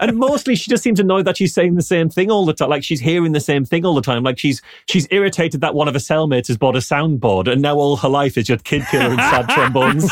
And mostly she just seems annoyed that she's saying the same thing all the time. Like she's hearing the same thing all the time. Like she's she's irritated that one of her cellmates has bought a soundboard and now all her life is just kid killer and sad trombones.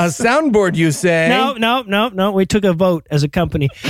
A soundboard, you say? No, no, no, no. We took a vote as a company.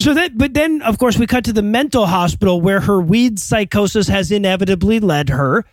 so that, but then of course we cut to the mental hospital where her weed psychosis has inevitably led her.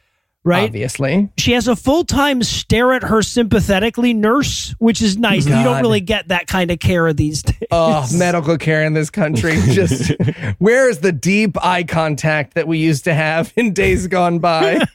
Right. Obviously. She has a full time stare at her sympathetically nurse, which is nice. You don't really get that kind of care these days. Oh, medical care in this country. Just where is the deep eye contact that we used to have in days gone by?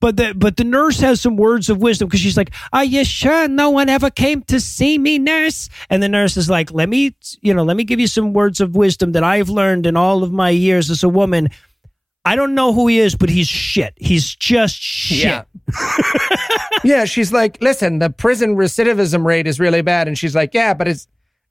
But the but the nurse has some words of wisdom because she's like, "Are you sure no one ever came to see me, nurse?" And the nurse is like, "Let me, you know, let me give you some words of wisdom that I've learned in all of my years as a woman. I don't know who he is, but he's shit. He's just shit." Yeah. yeah, she's like, listen, the prison recidivism rate is really bad. And she's like, yeah, but is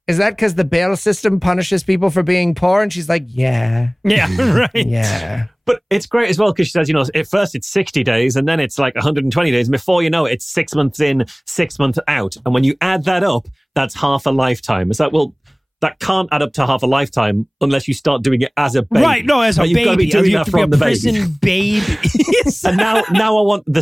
is that because the bail system punishes people for being poor? And she's like, yeah, Yeah, right. yeah. But it's great as well because she says, you know, at first it's 60 days and then it's like 120 days. And before you know it, it's six months in, six months out. And when you add that up, that's half a lifetime. It's like, well, that can't add up to half a lifetime unless you start doing it as a baby. Right, no, as a Like, baby, You've got to be doing that have be from a the prison baby. And now, now I want the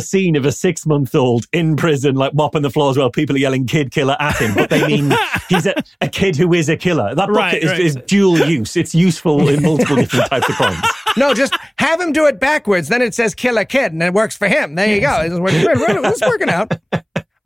scene of a six-month-old in prison, like mopping the floors while people are yelling "kid killer" at him, but they mean he's a, a kid who is a killer. That bucket Right, is, right. is dual use. It's useful in multiple different types of crimes. No, just have him do it backwards. Then it says kill a kid and it works for him. There you go. It's, working- it's working out.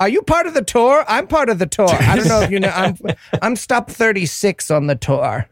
Are you part of the tour? I'm part of the tour. I don't know if you know. I'm I'm stop 36 on the tour.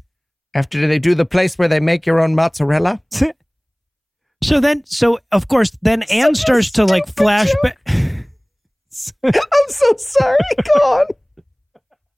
After they do the place where they make your own mozzarella. so then, so of course, then Anne starts to like flashback. I'm so sorry. Go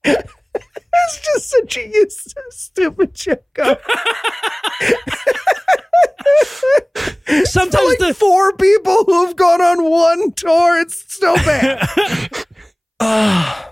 on. It's just such a useless, stupid joke. Sometimes like the four people who've gone on one tour. It's so bad.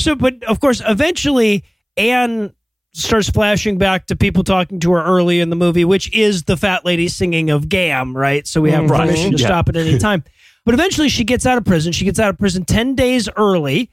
So, but of course, eventually Anne starts flashing back to people talking to her early in the movie, which is the fat lady singing of Gam, right? So we have Right. permission to Yeah. stop at any time. But eventually she gets out of prison. She gets out of prison 10 days early,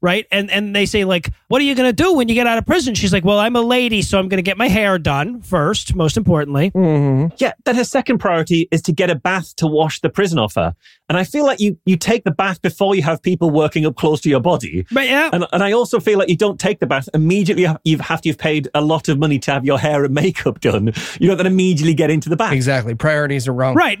right? And and they say like, "What are you going to do when you get out of prison?" She's like, "Well, I'm a lady, so I'm going to get my hair done first, most importantly." Mm-hmm. Yeah, then her second priority is to get a bath to wash the prison off her. And I feel like you you take the bath before you have people working up close to your body. But yeah, And, and I also feel like you don't take the bath immediately. You have to have paid a lot of money to have your hair and makeup done. You don't then immediately get into the bath. Exactly. Priorities are wrong. right.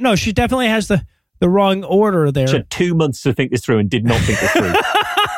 No, she definitely has the the wrong order there. She had two months to think this through and did not think this through.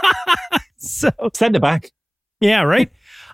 So Send her back. Yeah, right.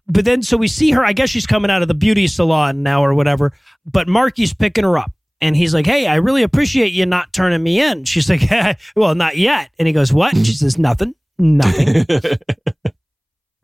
but then, so we see her. I guess she's coming out of the beauty salon now or whatever. But Marky's picking her up. And he's like, Hey, I really appreciate you not turning me in. She's like, Well, not yet. And he goes, What? And she says, Nothing. Nothing.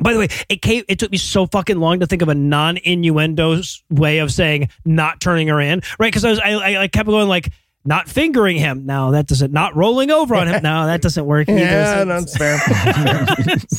By the way, it came, it took me so fucking long to think of a non innuendo way of saying not turning her in, right? Because I was, I, I, I kept going like, not fingering him. No, that doesn't. Not rolling over on him. No, that doesn't work. Yeah, that's fair.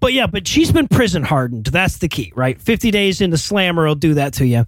But yeah, but she's been prison hardened. That's the key, right? 50 days into Slammer will do that to you.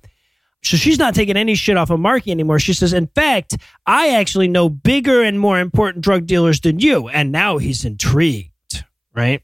So she's not taking any shit off of Marky anymore. She says, In fact, I actually know bigger and more important drug dealers than you. And now he's intrigued, right?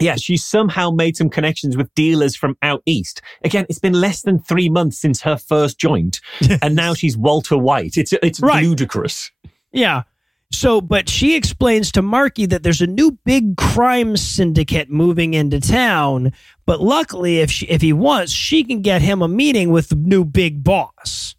Yeah, she somehow made some connections with dealers from out east. Again, it's been less than three months since her first joint, and now she's Walter White. It's it's Right. ludicrous. Yeah. So, but she explains to Marky that there's a new big crime syndicate moving into town. But luckily, if she, if he wants, she can get him a meeting with the new big boss.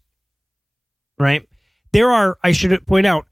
Right? There are, I should point out,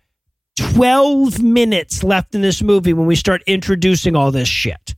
12 minutes left in this movie when we start introducing all this shit.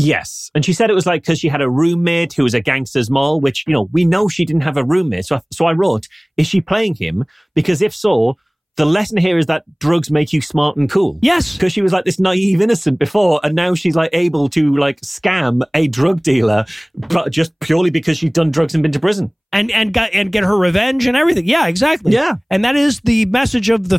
Yes, and she said it was like because she had a roommate who was a gangster's mole, which you know we know she didn't have a roommate. So I, so I wrote, is she playing him? Because if so, the lesson here is that drugs make you smart and cool. Yes. because she was like this naive innocent before, and now she's like able to like scam a drug dealer, but just purely because she's done drugs and been to prison. and and got and get her revenge and everything. Yeah, exactly. Yeah. and that is the message of the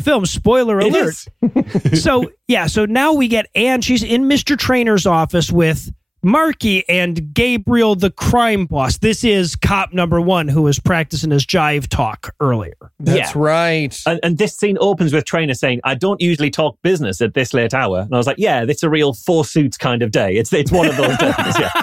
film. Spoiler alert. so yeah, so now we get Anne. She's in Mr. Trainer's office with Marky and Gabriel, the crime boss. This is cop number one who was practicing his jive talk earlier. That's Yeah. right. And, and this scene opens with Trainer saying, "I don't usually talk business at this late hour." And I was like, "Yeah, it's a real four suits kind of day. It's it's one of those days." Yeah.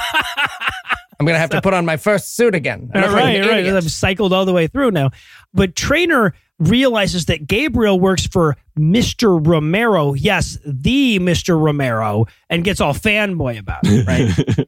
I'm gonna have to put on my first suit again. I'm All an right, right. I've cycled all the way through now. But Trainer realizes that Gabriel works for Mr. Romero. Yes, the Mr. Romero, and gets all fanboy about it, right?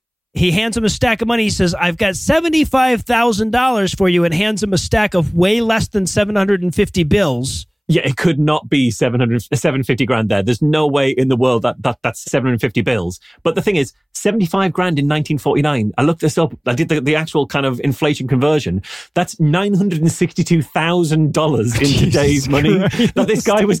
he hands him a stack of money. He says, I've got $75,000 for you, and hands him a stack of way less than 750 bills. Yeah, it could not be 700, 750 grand there. There's no way in the world that, that that's 750 bills. But the thing is, 75 grand in 1949. I looked this up. I did the, the actual kind of inflation conversion. That's $962,000 in today's money that this guy was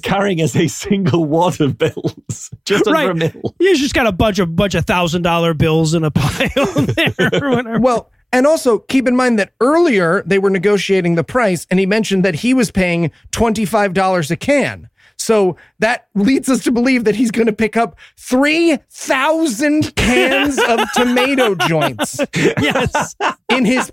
carrying as a single wad of bills. Just under a Right. He's just got a bunch of bunch of thousand dollar bills in a pile there. or whatever. Well, and also keep in mind that earlier they were negotiating the price, and he mentioned that he was paying $25 a can. So that leads us to believe that he's going to pick up 3,000 cans of tomato joints yes. in his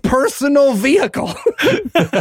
personal vehicle.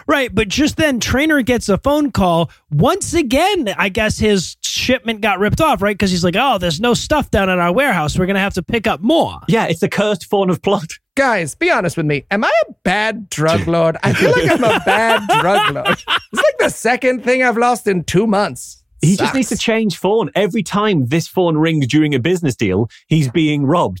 Right, but just then Trainer gets a phone call. Once again, I guess his shipment got ripped off, right? Because he's like, "Oh, there's no stuff down at our warehouse. We're gonna have to pick up more." Yeah, it's the cursed fawn of plot. Guys, be honest with me. Am I a bad drug lord? I feel like I'm a bad drug lord. It's like the second thing I've lost in two months. He Sucks. just needs to change phone. Every time this phone rings during a business deal, he's being robbed.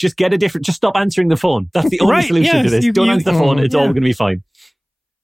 Just get a different, just stop answering the phone. That's the only Right, solution yes, to this. you- Don't you- answer the phone. Mm, it's all going to be fine.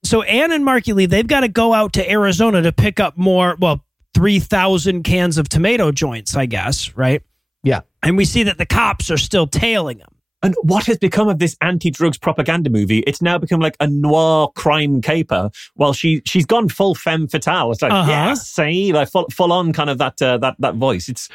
So Anne and Marky Lee, they've got to go out to Arizona to pick up more. Well, three thousand cans of tomato joints, I guess, right? Yeah. And we see that the cops are still tailing them. And what has become of this anti-drugs propaganda movie? It's now become like a noir crime caper. While she she's gone full femme fatale. It's like Uh-huh. yeah, see, like full full on kind of that uh, that that voice. It's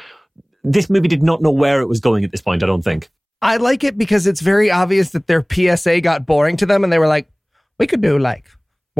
this movie did not know where it was going at this point. I don't think. I like it because it's very obvious that their PSA got boring to them and they were like, we could do like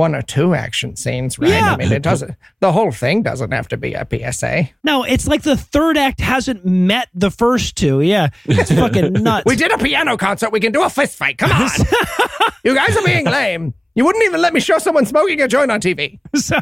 one or two action scenes, right? Yeah. I mean, it doesn't. The whole thing doesn't have to be a PSA. No, it's like the third act hasn't met the first two. Yeah, it's fucking nuts. We did a piano concert. We can do a fist fight. Come on. you guys are being lame. You wouldn't even let me show someone smoking a joint on TV. so,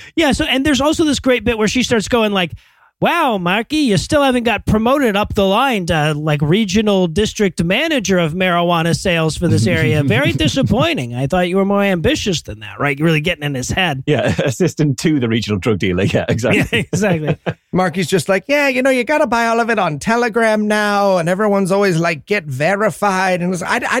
yeah. So, and there's also this great bit where she starts going like, "Wow, Marky, you still haven't got promoted up the line to like regional district manager of marijuana sales for this area. Very disappointing. I thought you were more ambitious than that, right? You're really getting in his head. Yeah, assistant to the regional drug dealer. Yeah, exactly. Yeah, exactly. Marky's just like, yeah, you know, you got to buy all of it on Telegram now, and everyone's always like, get verified. And I, I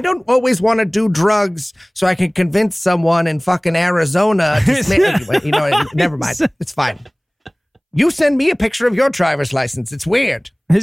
don't always want to do drugs so I can convince someone in fucking Arizona. To sm- anyway, you know, never mind. It's fine. You send me a picture of your driver's license. It's weird.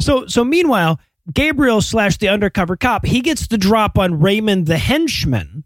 so, so meanwhile, Gabriel slash the undercover cop, he gets the drop on Raymond the henchman.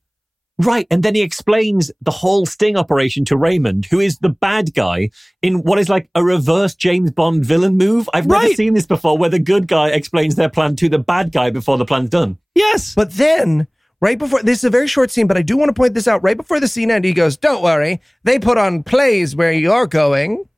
Right. And then he explains the whole sting operation to Raymond, who is the bad guy in what is like a reverse James Bond villain move. I've never seen this before where the good guy explains their plan to the bad guy before the plan's done. Yes. But then, right before this is a very short scene, but I do want to point this out. Right before the scene ended, he goes, Don't worry, they put on plays where you're going.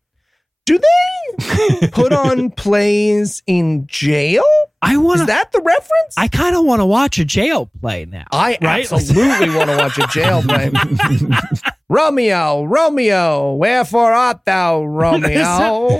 Do they put on plays in jail? I want Is that the reference? I kind of want to watch a jail play now. I Right? absolutely want to watch a jail play. Romeo, Romeo, wherefore art thou, Romeo?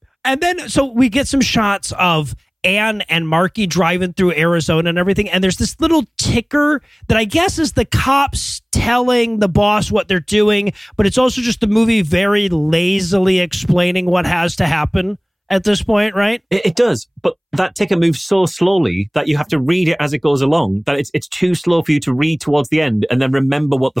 And then, so we get some shots of Anne and Marky driving through Arizona and everything. And there's this little ticker that I guess is the cops telling the boss what they're doing, but it's also just the movie very lazily explaining what has to happen at this point, right? It, it does, but that ticker moves so slowly that you have to read it as it goes along. That it's it's too slow for you to read towards the end and then remember what the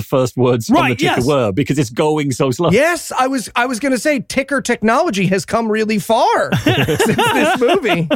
first words on the ticker yes. were because it's going so slow. yes, I was I was gonna say ticker technology has come really far since this movie.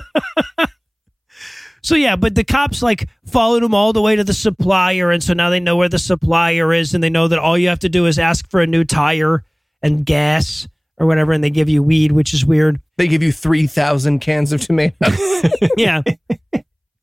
So yeah, but the cops like followed him all the way to the supplier, and so now they know where the supplier is, and they know that all you have to do is ask for a new tire and gas or whatever, and they give you weed, which is weird. They give you three thousand cans of tomatoes. yeah.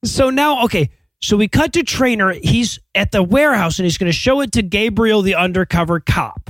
So now, okay. So we cut to Trainer. He's at the warehouse and he's going to show it to Gabriel, the undercover cop.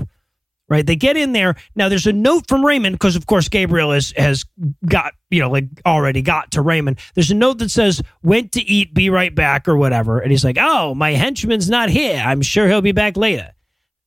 Right? They get in there. Now there's a note from Raymond because, of course, Gabriel is, has got, you know, like already got to Raymond. There's a note that says, went to eat, be right back, or whatever. And he's like, oh, my henchman's not here. I'm sure he'll be back later.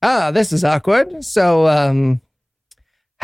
ah, this is awkward. So, um,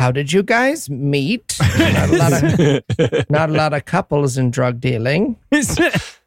how did you guys meet? Not a lot of not a lot of couples in drug dealing.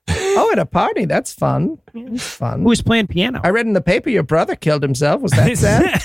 Oh, at a party. That's fun. It's fun. Who's playing piano? I read in the paper your brother killed himself. Was that sad?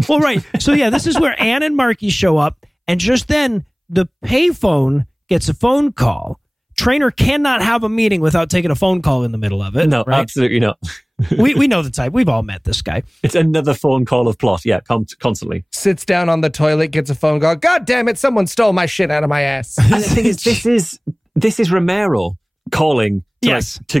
well, right. So yeah, this is where Anne and Marky show up, and just then the payphone gets a phone call. Trainer cannot have a meeting without taking a phone call in the middle of it. No, right? absolutely not. we we know the type. We've all met this guy. It's another phone call of plot. Yeah, con- constantly. Sits down on the toilet, gets a phone call. God damn it! Someone stole my shit out of my ass. And the thing is, this is this is Romero calling. To Yes. like, to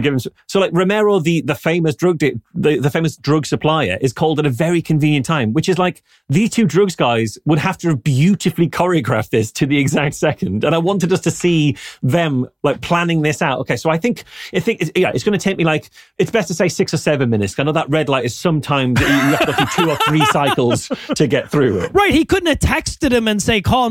give him. So, like Romero, the the famous drug de- the the famous drug supplier, is called at a very convenient time, which is like these two drugs guys would have to have beautifully choreographed this to the exact second. And I wanted us to see them like planning this out. Okay, so I think I think it's, yeah, it's going to take me like it's best to say six or seven minutes. I know that red light is sometimes you have to through two or three cycles to get through it. Right. He couldn't have texted him and say, call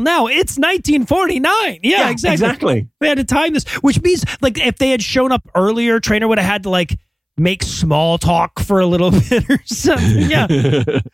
now. It's 1949. Yeah, Yeah, exactly. exactly. They had to time this, which means like if they had shown up earlier, Trainer would have had to like make small talk for a little bit or something. Yeah.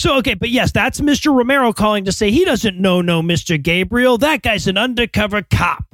So okay, but yes, that's Mr. Romero calling to say he doesn't know no Mr. Gabriel. That guy's an undercover cop.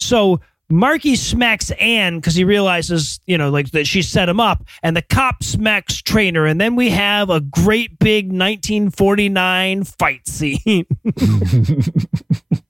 So Marky smacks Anne because he realizes, you know, like that she set him up, and the cop smacks Trainer, and then we have a great big 1949 fight scene.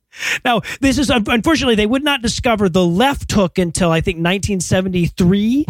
now, this is unfortunately they would not discover the left hook until I think 1973,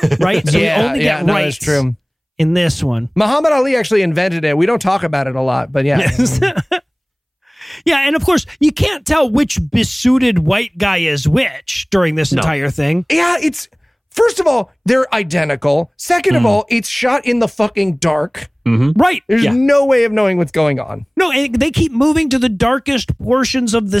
right? So we only get no, rights that's in this one. Muhammad Ali actually invented it. We don't talk about it a lot, but yeah. Yes. yeah, and of course, you can't tell which besuited white guy is which during this No. entire thing. Yeah, it's first of all, they're identical. Second of hmm. all, it's shot in the fucking dark. Mm-hmm. Right. There's Yeah. no way of knowing what's going on. No, and they keep moving to the darkest portions of the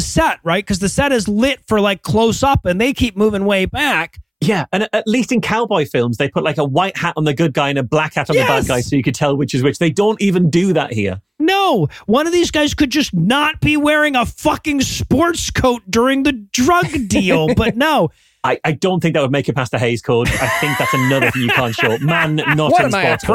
set, right? Because the set is lit for like close up and they keep moving way back. Yeah, and at- at least in cowboy films, they put like a white hat on the good guy and a black hat on the bad guy so you could tell which is which. They don't even do that here. No, one of these guys could just not be wearing a fucking sports coat during the drug deal, but no. I, I don't think that would make it past the Hays Code. I think that's another thing you can't show. Man, not What in am I, a sports code.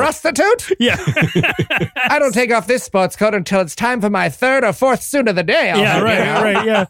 prostitute? Yeah. I don't take off this sports coat until it's time for my third or fourth suit of the day. I'll Yeah, right, you know. right,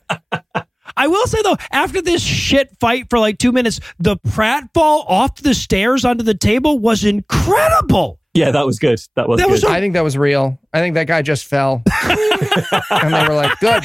yeah. I will say though, after this shit fight for like two minutes, the pratfall off the stairs onto the table was incredible. Yeah, that was good. That was That good. was a- I think that was real. I think that guy just fell. and they were like, good,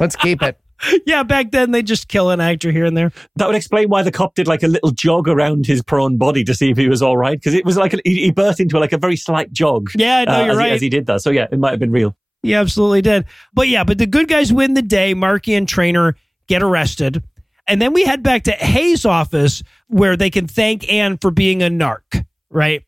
let's keep it. Yeah, back then they just kill an actor here and there. that would explain why the cop did like a little jog around his prone body to see if he was all right. Because it was like a, he, burst into like a very slight jog. Yeah, no, uh, you're as, right. He, as he did that. So yeah, it might have been real. He absolutely did. But yeah, but the good guys win the day. Marky and Trainer get arrested. And then we head back to Hayes' office where they can thank Anne for being a narc, right?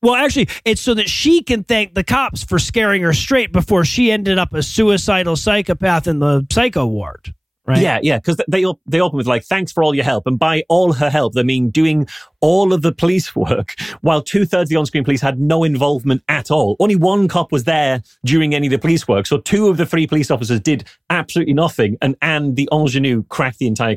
Well, actually, it's so that she can thank the cops for scaring her straight before she ended up a suicidal psychopath in the psycho ward, right? Yeah, yeah, because they they open with like, "Thanks for all your help," and by all her help, they mean doing all of the police work, while two thirds of the on-screen police had no involvement at all. Only one cop was there during any of the police work, so two of the three police officers did absolutely nothing, and Anne, the ingenue, cracked the entire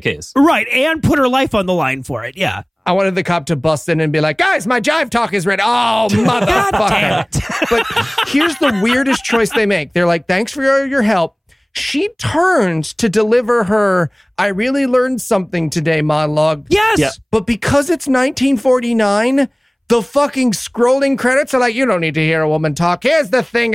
case. Right. Anne put her life on the line for it. Yeah. I wanted the cop to bust in and be like, guys, my jive talk is ready. Oh, motherfucker. damn it. but here's the weirdest choice they make. They're like, thanks for your, your help. She turns to deliver her, I really learned something today monologue. Yes. Yeah. But because it's 1949, the fucking scrolling credits are like, you don't need to hear a woman talk. Here's the thing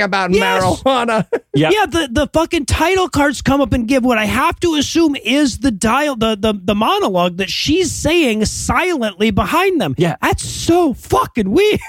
about Yes. marijuana. Yeah. Yeah, the, the fucking title cards come up and give what I have to assume is the dial the, the the monologue that she's saying silently behind them. Yeah. That's so fucking weird.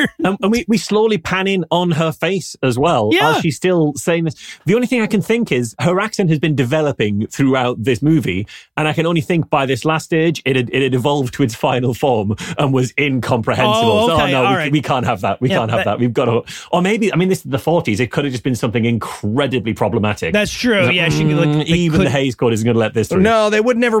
and, and we, we slowly pan in on her face as well Yeah. as she's still saying this. The only thing I can think is her accent has been developing throughout this movie, and I can only think by this last stage it had, it had evolved to its final form and was incomprehensible. Oh, So, okay, no, we, right. we can't have that. We Yeah, can't have that- that. We've got to, or maybe I mean this is the forties. It could have just been something incredibly problematic. That's true. Yeah, she could, Mm, like, they even the could- Hays Code isn't going to let this through. No, they would never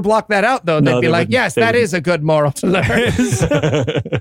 block that out, though. They'd No, be they like, yes, that wouldn't. is a good moral to learn.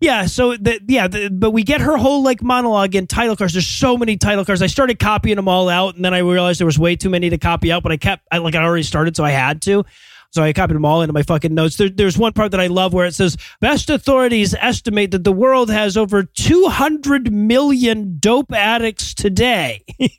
Yeah, so the, yeah, the, but we get her whole like monologue in title cards. There's so many title cards. I started copying them all out, and then I realized there was way too many to copy out. But I kept, I like, I already started, so I had to. So I copied them all into my fucking notes. There, there's one part that I love where it says, "Best authorities estimate that the world has over 200 million dope addicts today."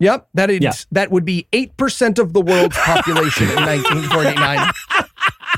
Yep, that is Yeah. that would be eight percent of the world's population in 1949.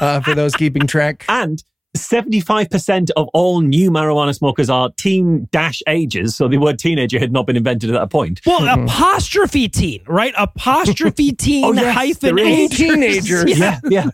Uh, for those keeping track, And 75% of all new marijuana smokers are teen dash ages. So the word teenager had not been invented at that point. well, mm-hmm. apostrophe teen, right? Apostrophe teen Oh, yes, hyphen there is. agers. Teenagers. Yeah. Yeah.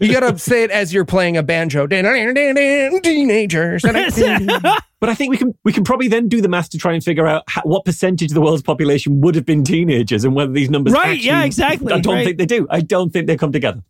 you gotta say it as you're playing a banjo. Teenagers. but I think we can we can probably then do the math to try and figure out how, what percentage of the world's population would have been teenagers and whether these numbers Right, actually- yeah, exactly, I don't right. think they do. I don't think they come together.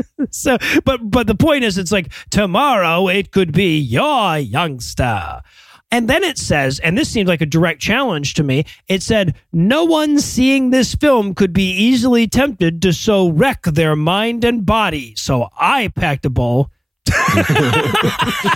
so but but the point is it's like tomorrow it could be your youngster and then it says and this seems like a direct challenge to me it said no one seeing this film could be easily tempted to so wreck their mind and body so i packed a bowl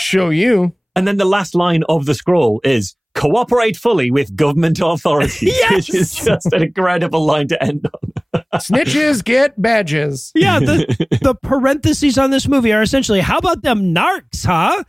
Show you. And then the last line of the scroll is cooperate fully with government authorities, Yes! which is just an incredible line to end on. Snitches get badges. yeah the, the parentheses on this movie are essentially how about them narcs huh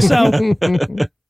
so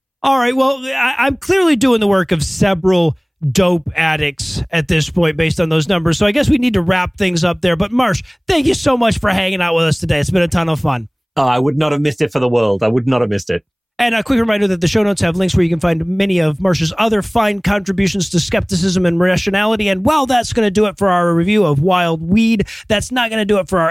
all right well I, i'm clearly doing the work of several dope addicts at this point based on those numbers so i guess we need to wrap things up there but marsh thank you so much for hanging out with us today it's been a ton of fun Oh, I would not have missed it for the world. I would not have missed it. And a quick reminder that the show notes have links where you can find many of Marsh's other fine contributions to skepticism and rationality. And while that's going to do it for our review of Wild Weed, that's not going to do it for our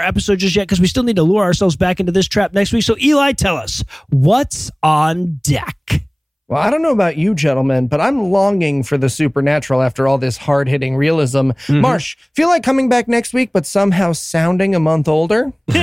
episode just yet because we still need to lure ourselves back into this trap next week. So, Eli, tell us what's on deck. Well, I don't know about you, gentlemen, but I'm longing for the supernatural after all this hard hitting realism. Mm-hmm. Marsh, feel like coming back next week, but somehow sounding a month older?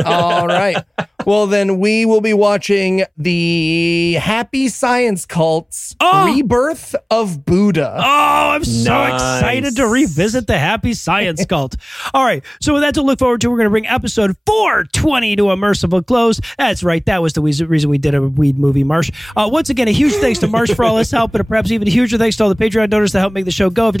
all right. well, then we will be watching the Happy Science Cult's Oh! Rebirth of Buddha. Oh, I'm so Nice. excited to revisit the Happy Science Cult. All right, so with that to look forward to, we're going to bring episode 420 to a merciful close. That's right, that was the reason reason we did a weed movie, Marsh. Uh, once again, a huge thanks to Marsh for all his help, and perhaps even a huger thanks to all the Patreon donors that help make the show go. If you'd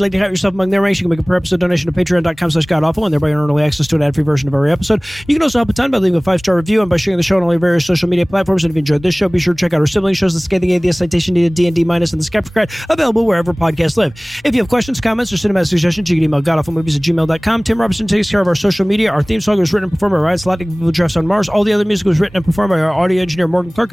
like to count yourself among their ranks, you can make a per episode donation to patreon.com slash godawful, and thereby earn early access to an ad-free version of every episode. You can also help a ton by leaving a five-star review and by sharing the show on all your various social media platforms. And if you enjoyed this show, be sure to check out our sibling shows, The Scathing Atheist, Citation Needed, D&D Minus, and The Skepticrat, available wherever podcasts live. If you have questions, comments, or cinematic suggestions, you can email godawfulmovies at gmail.com. Tim Robertson takes care of our social media. Our theme song was written and performed by Ryan Slotnick, Giraffes on Mars. All the other music was written and performed by our audio engineer, Morgan Clarke,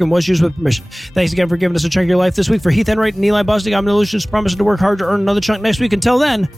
and was used with permission. Thanks again for giving us a chunk of your life this week. For Heath Enright and Eli Bosnick, I'm Lugeons, promising to work hard to earn another chunk next week. Until then,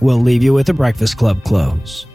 we'll leave you with the Breakfast Club close.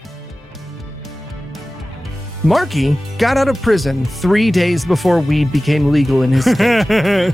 Marky got out of prison three days before weed became legal in his state.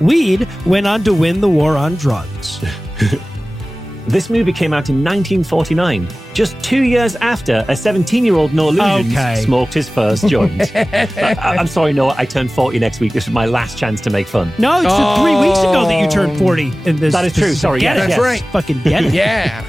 Weed went on to win the war on drugs. This movie came out in 1949, just two years after a 17 year old Noah Lugeons Okay. smoked his first joint. I, am sorry, Noah, I turned 40 next week. This is my last chance to make fun. No, it's the three oh. weeks ago that you turned 40 in this. That is true. Sorry, Get yes, it. That's right. Fucking get it. yeah.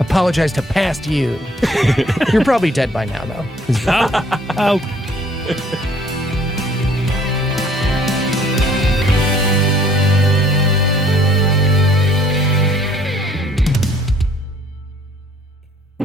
Apologize to past you. You're probably dead by now, though. Oh, oh.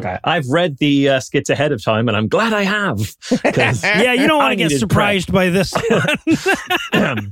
Okay. I've read the uh, skits ahead of time, and I'm glad I have. yeah, you don't want to get surprised by this. the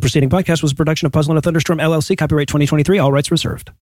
preceding podcast was a production of Puzzle and a Thunderstorm LLC, copyright 2023, all rights reserved.